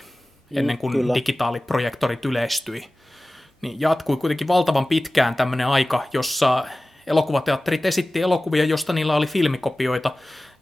ennen kuin Kyllä. digitaaliprojektorit yleistyi. Niin jatkui kuitenkin valtavan pitkään tämmöinen aika, jossa elokuvateatterit esitti elokuvia, josta niillä oli filmikopioita,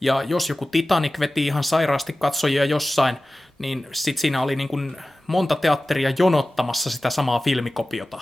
ja jos joku Titanic veti ihan sairaasti katsojia jossain, niin sit siinä oli niin kuin monta teatteria jonottamassa sitä samaa filmikopiota.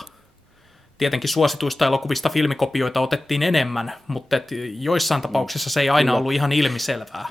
Tietenkin suosituista elokuvista filmikopioita otettiin enemmän, mutta et joissain tapauksissa se ei aina ollut ihan ilmiselvää.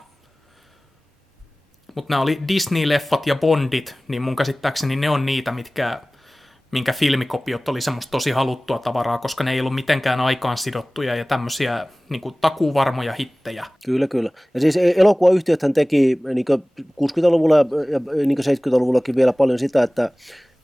Mutta nämä oli Disney-leffat ja Bondit, niin mun käsittääkseni ne on niitä, mitkä minkä filmikopiot oli semmoista tosi haluttua tavaraa, koska ne ei ollut mitenkään aikaan sidottuja ja tämmöisiä niin kuin, takuvarmoja hittejä. Kyllä, kyllä. Ja siis e- elokuvayhtiöthän teki niin 60-luvulla ja, ja niin 70-luvullakin vielä paljon sitä, että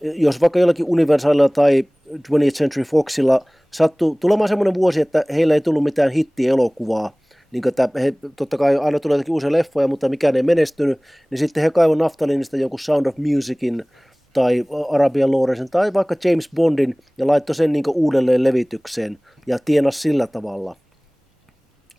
jos vaikka jollakin Universalilla tai 20th Century Foxilla sattui tulemaan semmoinen vuosi, että heillä ei tullut mitään hittielokuvaa, niin että he, totta kai aina tulee jotakin uusia leffoja, mutta mikään ei menestynyt, niin sitten he kaivoivat naftalinista jonkun Sound of Musicin tai Arabian Lawrencen tai vaikka James Bondin ja laittoi sen niin uudelleen levitykseen ja tienas sillä tavalla.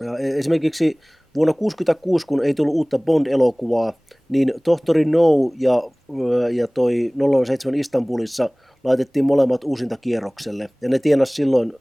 Ja e, esimerkiksi vuonna 1966, kun ei tullut uutta Bond-elokuvaa, niin Tohtori No ja, ja toi 007 Istanbulissa laitettiin molemmat uusinta kierrokselle ja ne tienas silloin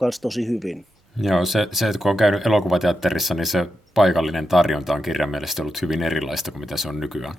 myös tosi hyvin. Joo, se, se, että kun on käynyt elokuvateatterissa, niin se paikallinen tarjonta on kirjaimellisesti ollut hyvin erilaista kuin mitä se on nykyään.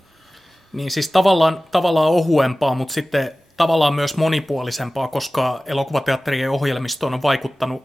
Niin siis tavallaan, tavallaan ohuempaa, mutta sitten tavallaan myös monipuolisempaa, koska elokuvateatterien ohjelmistoon on vaikuttanut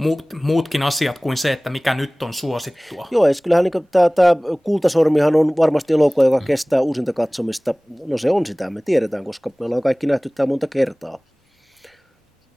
muut, muutkin asiat kuin se, että mikä nyt on suosittua. Joo, ja kyllähän niin tämä, tämä Kultasormihan on varmasti elokuva, joka kestää uusinta katsomista. No se on sitä, me tiedetään, koska me ollaan kaikki nähty tämä monta kertaa.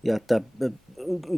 Ja että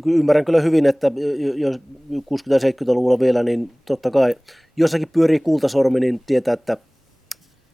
ymmärrän kyllä hyvin, että jos 60-70-luvulla vielä, niin totta kai jossakin pyörii kultasormi, niin tietää, että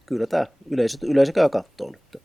kyllä tämä yleisö, yleisö käy kattoon nyt.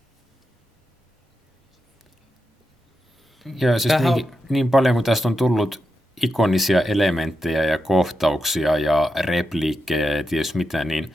Joo, siis Tähän... niin, niin paljon kuin tästä on tullut ikonisia elementtejä ja kohtauksia ja repliikkejä ja ties mitä, niin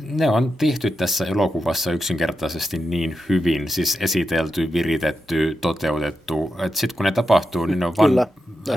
ne on tehty tässä elokuvassa yksinkertaisesti niin hyvin, siis esitelty, viritetty, toteutettu, että sitten kun ne tapahtuu, niin ne on vain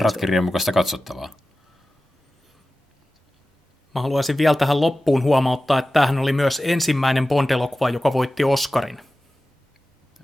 ratkirjan mukaista katsottavaa. Mä haluaisin vielä tähän loppuun huomauttaa, että tämähän oli myös ensimmäinen Bond-elokuva, joka voitti Oscarin.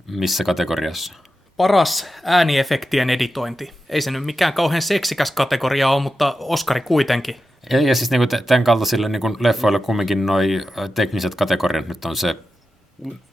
Missä kategoriassa? Paras ääniefektien editointi. Ei se nyt mikään kauhean seksikäs kategoria ole, mutta Oscari kuitenkin. Ja, ja siis niin kuin tämän kaltaisille niin kuin leffoille kumminkin noi tekniset kategoriat nyt on se,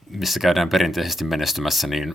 missä käydään perinteisesti menestymässä, niin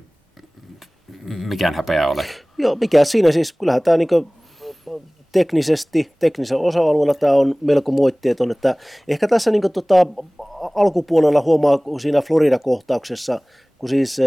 mikään häpeä ole. Joo, mikä siinä siis, kyllähän tämä niin teknisesti, teknisen osa-alueella tämä on melko moitteeton, että ehkä tässä niin kuin, tota, alkupuolella huomaa siinä Florida-kohtauksessa, kun siis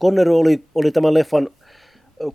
Connery oli, oli tämän leffan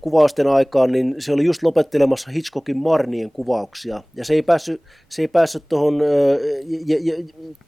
kuvausten aikaan, niin se oli just lopettelemassa Hitchcockin Marnien kuvauksia, ja se ei päässyt, se ei päässyt tuohon,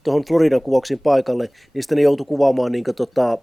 tuohon Floridan kuvauksiin paikalle, niin sitten ne joutui kuvaamaan niin kuin, tota,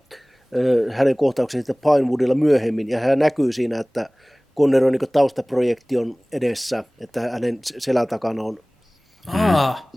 hänen kohtauksensa Pinewoodilla myöhemmin, ja hän näkyy siinä, että Connery niin taustaprojektion edessä, että hänen selän takana on... Aa.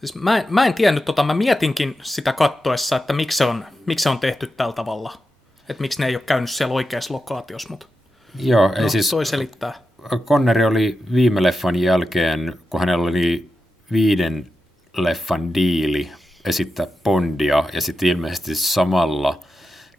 Siis mä, en, mä en tiennyt tota, mä mietinkin sitä kattoessa, että miksi se on, miksi se on tehty tällä tavalla. Että miksi ne ei ole käynyt siellä oikeassa lokaatiossa, mutta Joo, ei no, siis, toi selittää. Conneri oli viime leffan jälkeen, kun hänellä oli viiden Bond-leffan diili esittää Bondia, ja sitten ilmeisesti samalla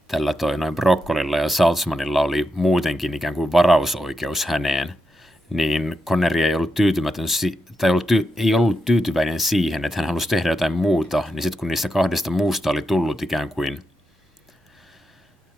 tällä toi noin Brokkolilla ja Salzmanilla oli muutenkin ikään kuin varausoikeus häneen, niin Connery ei ollut tyytymätön, tai ollut ty, ei ollut tyytyväinen siihen, että hän halusi tehdä jotain muuta, niin sitten kun niistä kahdesta muusta oli tullut ikään kuin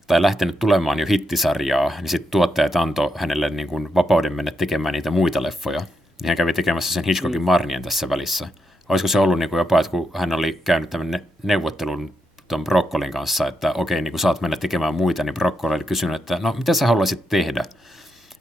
tai lähtenyt tulemaan jo hittisarjaa, niin sitten tuottajat antoi hänelle niin kuin vapauden mennä tekemään niitä muita leffoja. Niin hän kävi tekemässä sen Hitchcockin mm. Marnien tässä välissä. Olisiko se ollut niin kuin jopa, että kun hän oli käynyt tämän neuvottelun tuon Brokkolin kanssa, että okei, niin kun saat mennä tekemään muita, niin Brokkoli oli kysynyt, että no mitä sä haluaisit tehdä?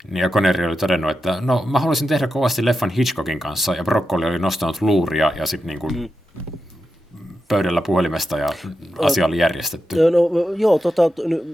Niin ja Connery oli todennut, että no mä haluaisin tehdä kovasti leffan Hitchcockin kanssa, ja Brokkoli oli nostanut luuria ja sitten niin kuin mm pöydällä puhelimesta ja asia oli järjestetty. No, no, joo, tota,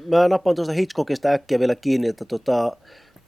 mä nappaan tuosta Hitchcockista äkkiä vielä kiinni, että tota,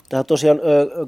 tähän tosiaan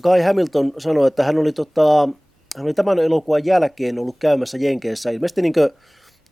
Guy Hamilton sanoi, että hän oli, tota, hän oli tämän elokuvan jälkeen ollut käymässä Jenkeissä, ilmeisesti niin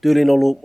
tyylin ollut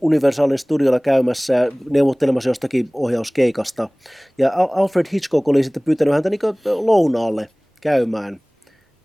Universalin studiolla käymässä ja neuvottelemassa jostakin ohjauskeikasta. Ja Alfred Hitchcock oli sitten pyytänyt häntä niin lounaalle käymään.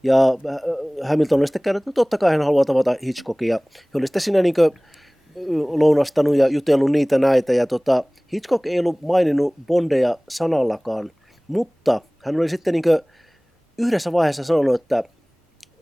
Ja äh, Hamilton oli sitten käynyt, että no totta kai hän haluaa tavata Hitchcockia. He oli sitten siinä niin lounastanut ja jutellut niitä näitä. Ja tota, Hitchcock ei ollut maininnut Bondeja sanallakaan, mutta hän oli sitten niin yhdessä vaiheessa sanonut, että,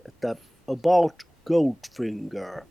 että about Goldfinger.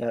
Ja,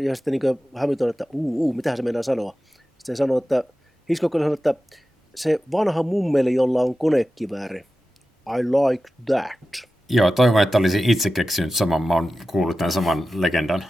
ja sitten niin Hamilton, että uu, uu, mitä se meinaa sanoa. Sitten sanoi, että Hitchcock oli sanonut, että se vanha mummeli, jolla on konekivääri. I like that. Joo, toivon, että olisi itse keksinyt saman. Mä oon kuullut tämän saman legendan.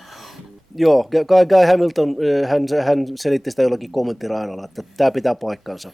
Joo, Guy, Guy Hamilton, hän, hän selitti sitä jollakin kommenttirainoilla, että tämä pitää paikkansa.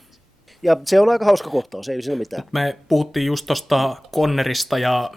Ja se on aika hauska kohtaus, ei siinä mitään. Me puhuttiin just tuosta Connerista ja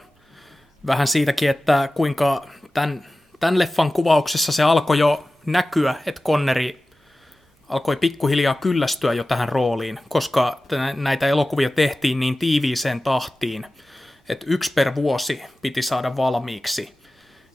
vähän siitäkin, että kuinka tämän, tämän leffan kuvauksessa se alkoi jo näkyä, että Conneri alkoi pikkuhiljaa kyllästyä jo tähän rooliin, koska näitä elokuvia tehtiin niin tiiviiseen tahtiin, että yksi per vuosi piti saada valmiiksi.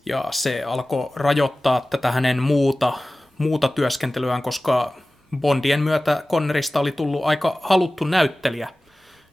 Ja se alkoi rajoittaa tätä hänen muuta, muuta työskentelyään, koska Bondien myötä Connerista oli tullut aika haluttu näyttelijä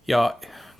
ja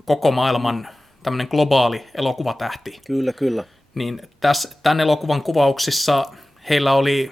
koko maailman tämmöinen globaali elokuvatähti. Kyllä, kyllä. Niin tässä, tämän elokuvan kuvauksissa heillä oli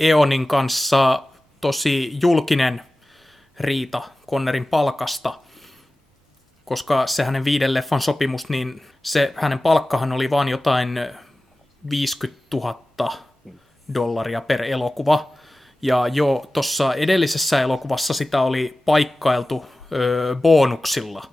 Eonin kanssa tosi julkinen riita Connerin palkasta, koska se hänen viiden leffan sopimus, niin se hänen palkkahan oli vain jotain 50 000 dollaria per elokuva. Ja jo tuossa edellisessä elokuvassa sitä oli paikkailtu ö, bonuksilla.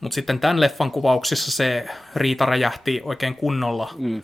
Mutta sitten tämän leffan kuvauksissa se riita räjähti oikein kunnolla. Mm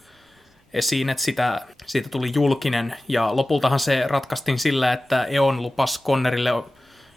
esiin, että sitä, siitä tuli julkinen, ja lopultahan se ratkaistiin sillä, että Eon lupas Connerille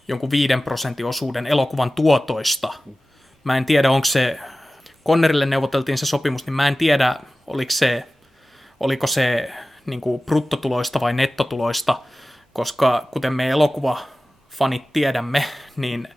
jonkun 5 prosentin osuuden elokuvan tuotoista. Mä en tiedä, onko se, Connerille neuvoteltiin se sopimus, niin mä en tiedä, oliko se, oliko se niin kuin bruttotuloista vai nettotuloista, koska kuten me elokuvafanit tiedämme, niin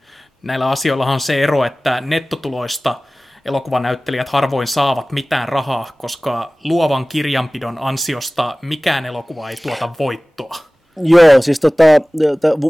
näillä asioilla on se ero, että nettotuloista – elokuvanäyttelijät harvoin saavat mitään rahaa, koska luovan kirjanpidon ansiosta mikään elokuva ei tuota voittoa. Joo, siis tota,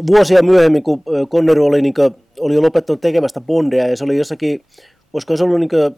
vuosia myöhemmin, kun Connery oli, niin kuin, oli jo lopettanut tekemästä Bondia, ja se oli jossakin, olisiko se ollut niin kuin,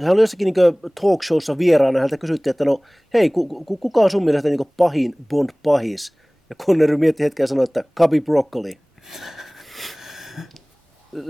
hän oli jossakin niin talk showssa vieraana, häntä kysyttiin, että no hei, ku, ku, kuka on sun mielestä niin pahin Bond-pahis? Ja Connery mietti hetken ja sanoi, että Cubby Broccoli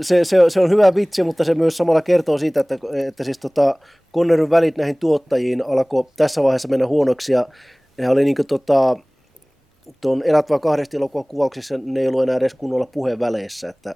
se, se, se, on hyvä vitsi, mutta se myös samalla kertoo siitä, että, että siis tota, Conneryn välit näihin tuottajiin alkoi tässä vaiheessa mennä huonoksi ja ne oli niin kuin, tota, tuon Elättävä kahdesti elokuvan kuvauksissa ne ei ollut enää edes kunnolla puheen väleissä. Että,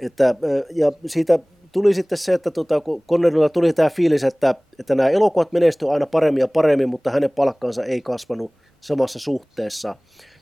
että, ja siitä tuli sitten se, että tota, Connerilla tuli tämä fiilis, että, että nämä elokuvat menestyivät aina paremmin ja paremmin, mutta hänen palkkansa ei kasvanut samassa suhteessa.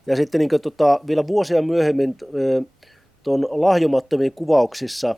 Ja sitten niin kuin, tota, vielä vuosia myöhemmin tuon lahjomattomien kuvauksissa,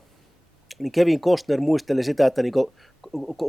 niin Kevin Costner muisteli sitä, että niin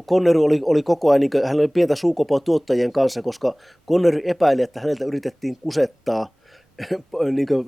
Connery oli, oli koko ajan, niin hän oli pientä suukopoa tuottajien kanssa, koska Connery epäili, että häneltä yritettiin kusettaa niin kuin,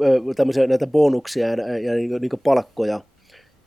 näitä bonuksia ja, ja niin kuin, niin palkkoja.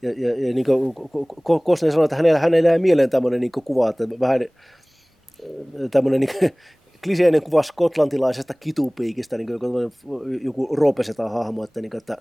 Ja, ja, ja niin kuin, Costner sanoi, että hänellä, hänellä jäi mieleen tämmöinen niin kuva, että vähän tämmöinen niin kliseinen kuva skotlantilaisesta kitupiikistä, niin kuin joku, joku roopeseta hahmo, että, niin kuin, että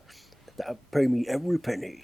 että pay me every penny.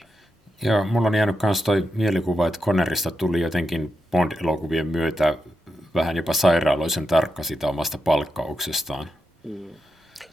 Joo, mulla on jäänyt myös toi mielikuva, että Connerista tuli jotenkin Bond-elokuvien myötä vähän jopa sairaaloisen tarkka sitä omasta palkkauksestaan. Mm.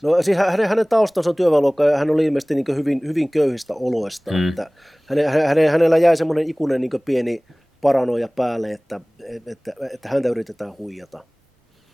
No siis hänen, hänen taustansa on työväenluokka ja hän oli ilmeisesti niin hyvin, hyvin köyhistä oloista. Mm. Että häne, häne, hänellä jäi semmoinen ikuinen niin pieni paranoja päälle, että, että, että häntä yritetään huijata.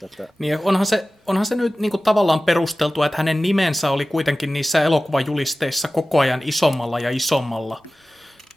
Tätä. Niin onhan se, onhan se nyt niin kuin tavallaan perusteltu, että hänen nimensä oli kuitenkin niissä elokuvajulisteissa koko ajan isommalla ja isommalla.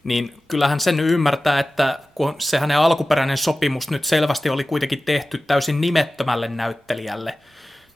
Niin kyllähän sen nyt ymmärtää, että kun se hänen alkuperäinen sopimus nyt selvästi oli kuitenkin tehty täysin nimettömälle näyttelijälle,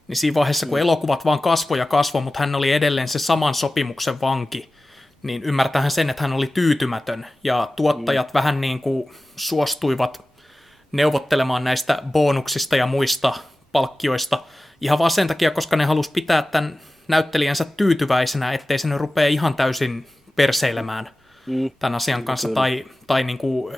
niin siinä vaiheessa, kun mm. elokuvat vaan kasvoi ja kasvoi, mutta hän oli edelleen se saman sopimuksen vanki, niin ymmärtähän sen, että hän oli tyytymätön, ja tuottajat mm. vähän niin kuin suostuivat neuvottelemaan näistä bonuksista ja muista palkkioista ihan vaan sen takia, koska ne halusi pitää tämän näyttelijänsä tyytyväisenä, ettei se nyt rupea ihan täysin perseilemään mm. tämän asian kanssa kyllä. tai, tai niin kuin,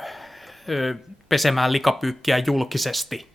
ö, pesemään likapyykkiä julkisesti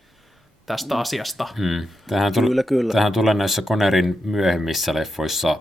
tästä mm. asiasta. Hmm. Tähän, tuli, kyllä, kyllä. tähän tulee näissä Konerin myöhemmissä leffoissa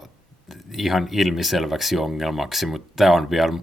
ihan ilmiselväksi ongelmaksi, mutta tämä on vielä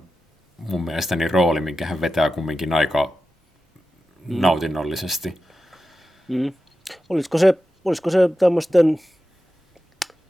mun mielestäni rooli, minkä hän vetää kumminkin aika mm. nautinnollisesti. Mm. Olisiko se, olisiko se tämmöisten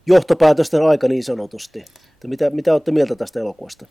johtopäätösten aika niin sanotusti? Että mitä, mitä olette mieltä tästä elokuvasta?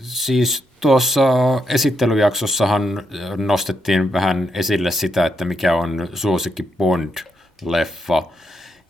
Siis tuossa esittelyjaksossahan nostettiin vähän esille sitä, että mikä on suosikki Bond-leffa,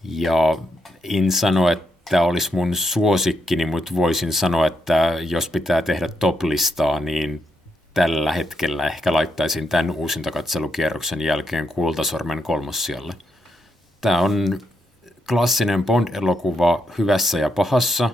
ja en sano, että olisi mun suosikkini, mutta voisin sanoa, että jos pitää tehdä top-listaa, niin tällä hetkellä ehkä laittaisin tämän uusintakatselukierroksen jälkeen Kultasormen kolmossialle. Tämä on klassinen Bond-elokuva hyvässä ja pahassa.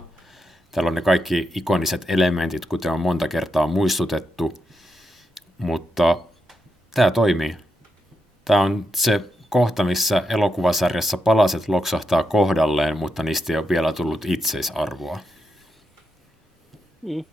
Täällä on ne kaikki ikoniset elementit, kuten on monta kertaa muistutettu, mutta tämä toimii. Tämä on se kohta, missä elokuvasarjassa palaset loksahtaa kohdalleen, mutta niistä ei ole vielä tullut itseisarvoa. Mm.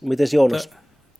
Mites Joonas?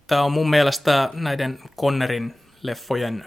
Tämä on mun mielestä näiden Connerin leffojen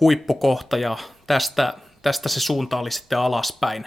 huippukohta ja tästä, tästä se suunta oli sitten alaspäin.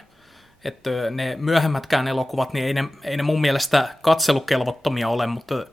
Että ne myöhemmätkään elokuvat, niin ei ne, ei ne mun mielestä katselukelvottomia ole, mutta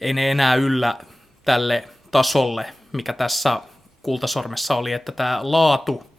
ei ne enää yllä tälle tasolle, mikä tässä kultasormessa oli, että tämä laatu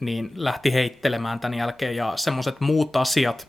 niin lähti heittelemään tämän jälkeen ja semmoiset muut asiat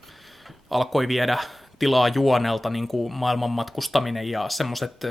alkoi viedä tilaa juonelta, niin kuin maailmanmatkustaminen ja semmoiset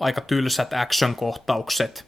aika tylsät action-kohtaukset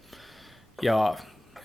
ja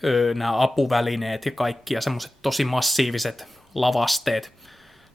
ö, nämä apuvälineet ja kaikki ja semmoiset tosi massiiviset lavasteet.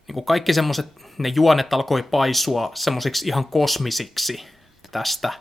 Niin kuin kaikki semmoiset, ne juonet alkoi paisua semmoisiksi ihan kosmisiksi tästä,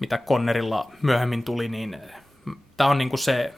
mitä Connerilla myöhemmin tuli, niin tämä on niin kuin se,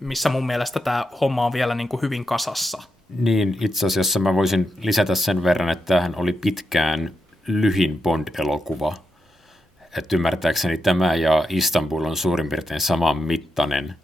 missä mun mielestä tämä homma on vielä niin kuin hyvin kasassa. Niin, itse asiassa mä voisin lisätä sen verran, että tämähän oli pitkään lyhin Bond-elokuva. Että ymmärtääkseni tämä ja Istanbul on suurin piirtein saman mittainen.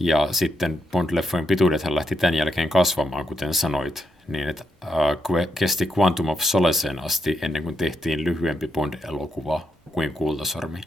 Ja sitten Bond-leffojen pituudethan lähti tämän jälkeen kasvamaan, kuten sanoit, niin että äh, kesti Quantum of Solaceen asti ennen kuin tehtiin lyhyempi Bond-elokuva kuin Kultasormi.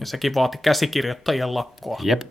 Ja sekin vaati käsikirjoittajien lakkoa. Jep.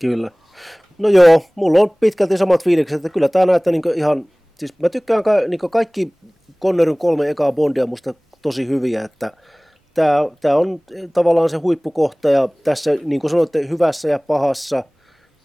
Kyllä. No joo, mulla on pitkälti samat fiilikset, että kyllä tämä näyttää niin ihan, siis mä tykkään ka, niin kaikki Connerin kolme ekaa Bondia musta tosi hyviä, että tämä, tämä on tavallaan se huippukohta ja tässä, niin kuin sanoitte, hyvässä ja pahassa,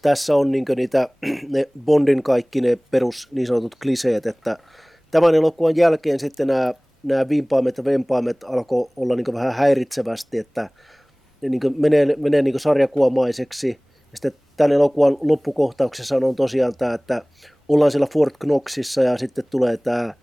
tässä on niin niitä, ne Bondin kaikki ne perus niin sanotut kliseet, että tämän elokuvan jälkeen sitten nämä, nämä vimpaimet ja vempaimet alkoi olla niin vähän häiritsevästi, että ne niin menee, menee niin sarjakuomaiseksi, ja sitten tämän elokuvan loppukohtauksessa on tosiaan tämä, että ollaan siellä Fort Knoxissa ja sitten tulee tämä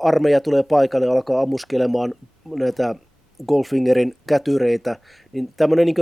armeija tulee paikalle ja alkaa ammuskelemaan näitä Goldfingerin kätyreitä, niin tämmöinen niin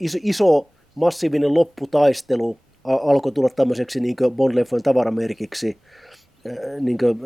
iso, iso massiivinen lopputaistelu alkoi tulla tämmöiseksi niin Bond-leffojen tavaramerkiksi. Niin kuin,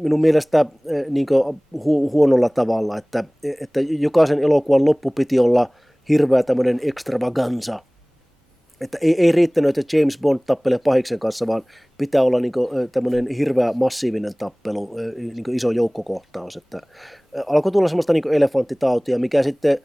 minun mielestä niin hu- huonolla tavalla, että, että jokaisen elokuvan loppu piti olla hirveä tämmöinen extravaganza, että ei, ei riittänyt, että James Bond tappelee pahiksen kanssa, vaan pitää olla niin tämmöinen hirveä massiivinen tappelu, niin iso joukkokohtaus. Että alkoi tulla semmoista niin elefanttitautia, mikä sitten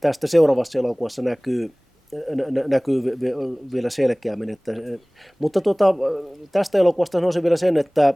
tästä seuraavassa elokuvassa näkyy, näkyy vielä selkeämmin. Että, mutta tuota, tästä elokuvasta sanoisin vielä sen, että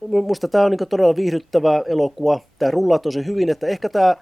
minusta tämä on niin todella viihdyttävä elokuva. Tämä rullaa tosi hyvin, että ehkä tämä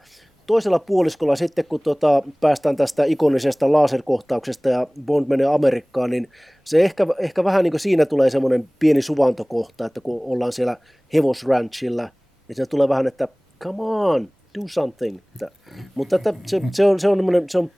toisella puoliskolla sitten, kun tota, päästään tästä ikonisesta laserkohtauksesta ja Bond menee Amerikkaan, niin se ehkä, ehkä vähän niin kuin siinä tulee semmoinen pieni suvantokohta, että kun ollaan siellä hevosranchilla, niin se tulee vähän, että come on, do something. Että, mutta että se, se, on, se, on se on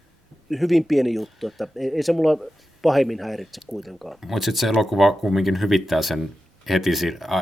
hyvin pieni juttu, että ei, ei se mulla pahemmin häiritse kuitenkaan. Mutta sitten se elokuva kumminkin hyvittää sen heti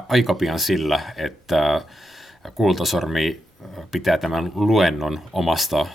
aika pian sillä, että Kultasormi pitää tämän luennon omasta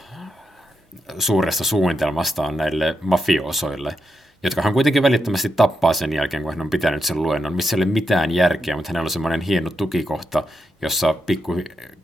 suuresta suunnitelmastaan näille mafiosoille, jotka hän kuitenkin välittömästi tappaa sen jälkeen, kun hän on pitänyt sen luennon, missä ei ole mitään järkeä, mutta hänellä on semmoinen hieno tukikohta, jossa pikku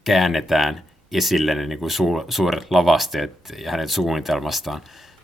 käännetään esille ne niin kuin suuret lavasteet ja hänen suunnitelmastaan.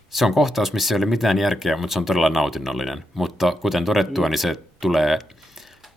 Se on kohtaus, missä ei ole mitään järkeä, mutta se on todella nautinnollinen. Mutta kuten todettua, niin se tulee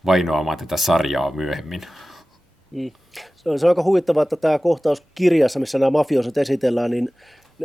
vainoamaan tätä sarjaa myöhemmin. Mm. Se, on, aika huvittavaa, että tämä kohtaus kirjassa, missä nämä mafioset esitellään, niin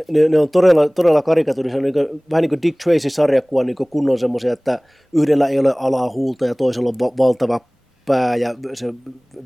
ne, ne on todella, todella karikaturisia, niin vähän niin kuin Dick Tracy-sarjakuva niin kuin kunnon semmoisia, että yhdellä ei ole alaa huulta ja toisella on va- valtava pää ja se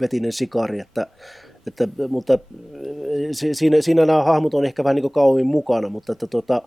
vetinen sikari, että, että, mutta siinä, siinä nämä hahmot on ehkä vähän niin kuin kauemmin mukana, mutta että tota,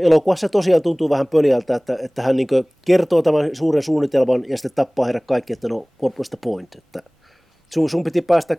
elokuvassa tosiaan tuntuu vähän pöliältä, että, että hän niin kertoo tämän suuren suunnitelman ja sitten tappaa heidät kaikki, että no what was the point, että sun, sun piti päästä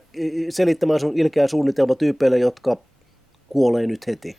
selittämään sun ilkeä suunnitelma tyypeille, jotka kuolee nyt heti.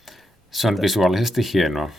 Se on visuaalisesti hienoa.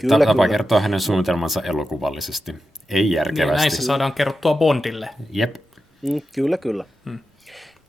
Kyllä, Tapa kyllä. kertoa hänen suunnitelmansa elokuvallisesti, ei järkevästi. Niin, näin se saadaan kerrottua Bondille. Jep. Mm, kyllä, kyllä. Hmm.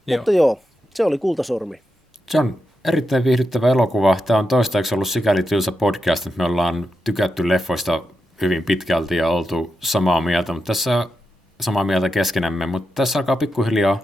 Mutta joo. joo, se oli Kultasormi. Se on erittäin viihdyttävä elokuva. Tämä on toistaiseksi ollut sikäli tylsä podcast, että me ollaan tykätty leffoista hyvin pitkälti ja oltu samaa mieltä, mutta tässä samaa mieltä keskenämme, mutta tässä alkaa pikkuhiljaa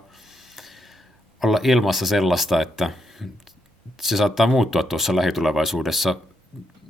olla ilmassa sellaista, että se saattaa muuttua tuossa lähitulevaisuudessa.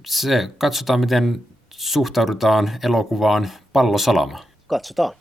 Se katsotaan, miten suhtaudutaan elokuvaan Pallosalama. Katsotaan.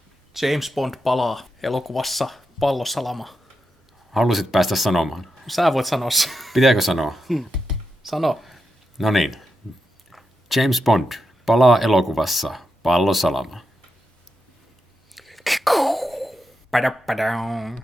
James Bond palaa elokuvassa Pallosalama. Halusit päästä sanomaan? Sä voit sanoa Pitääkö sanoa? Sano. No niin. James Bond palaa elokuvassa Pallosalama. Ba-da-ba-down.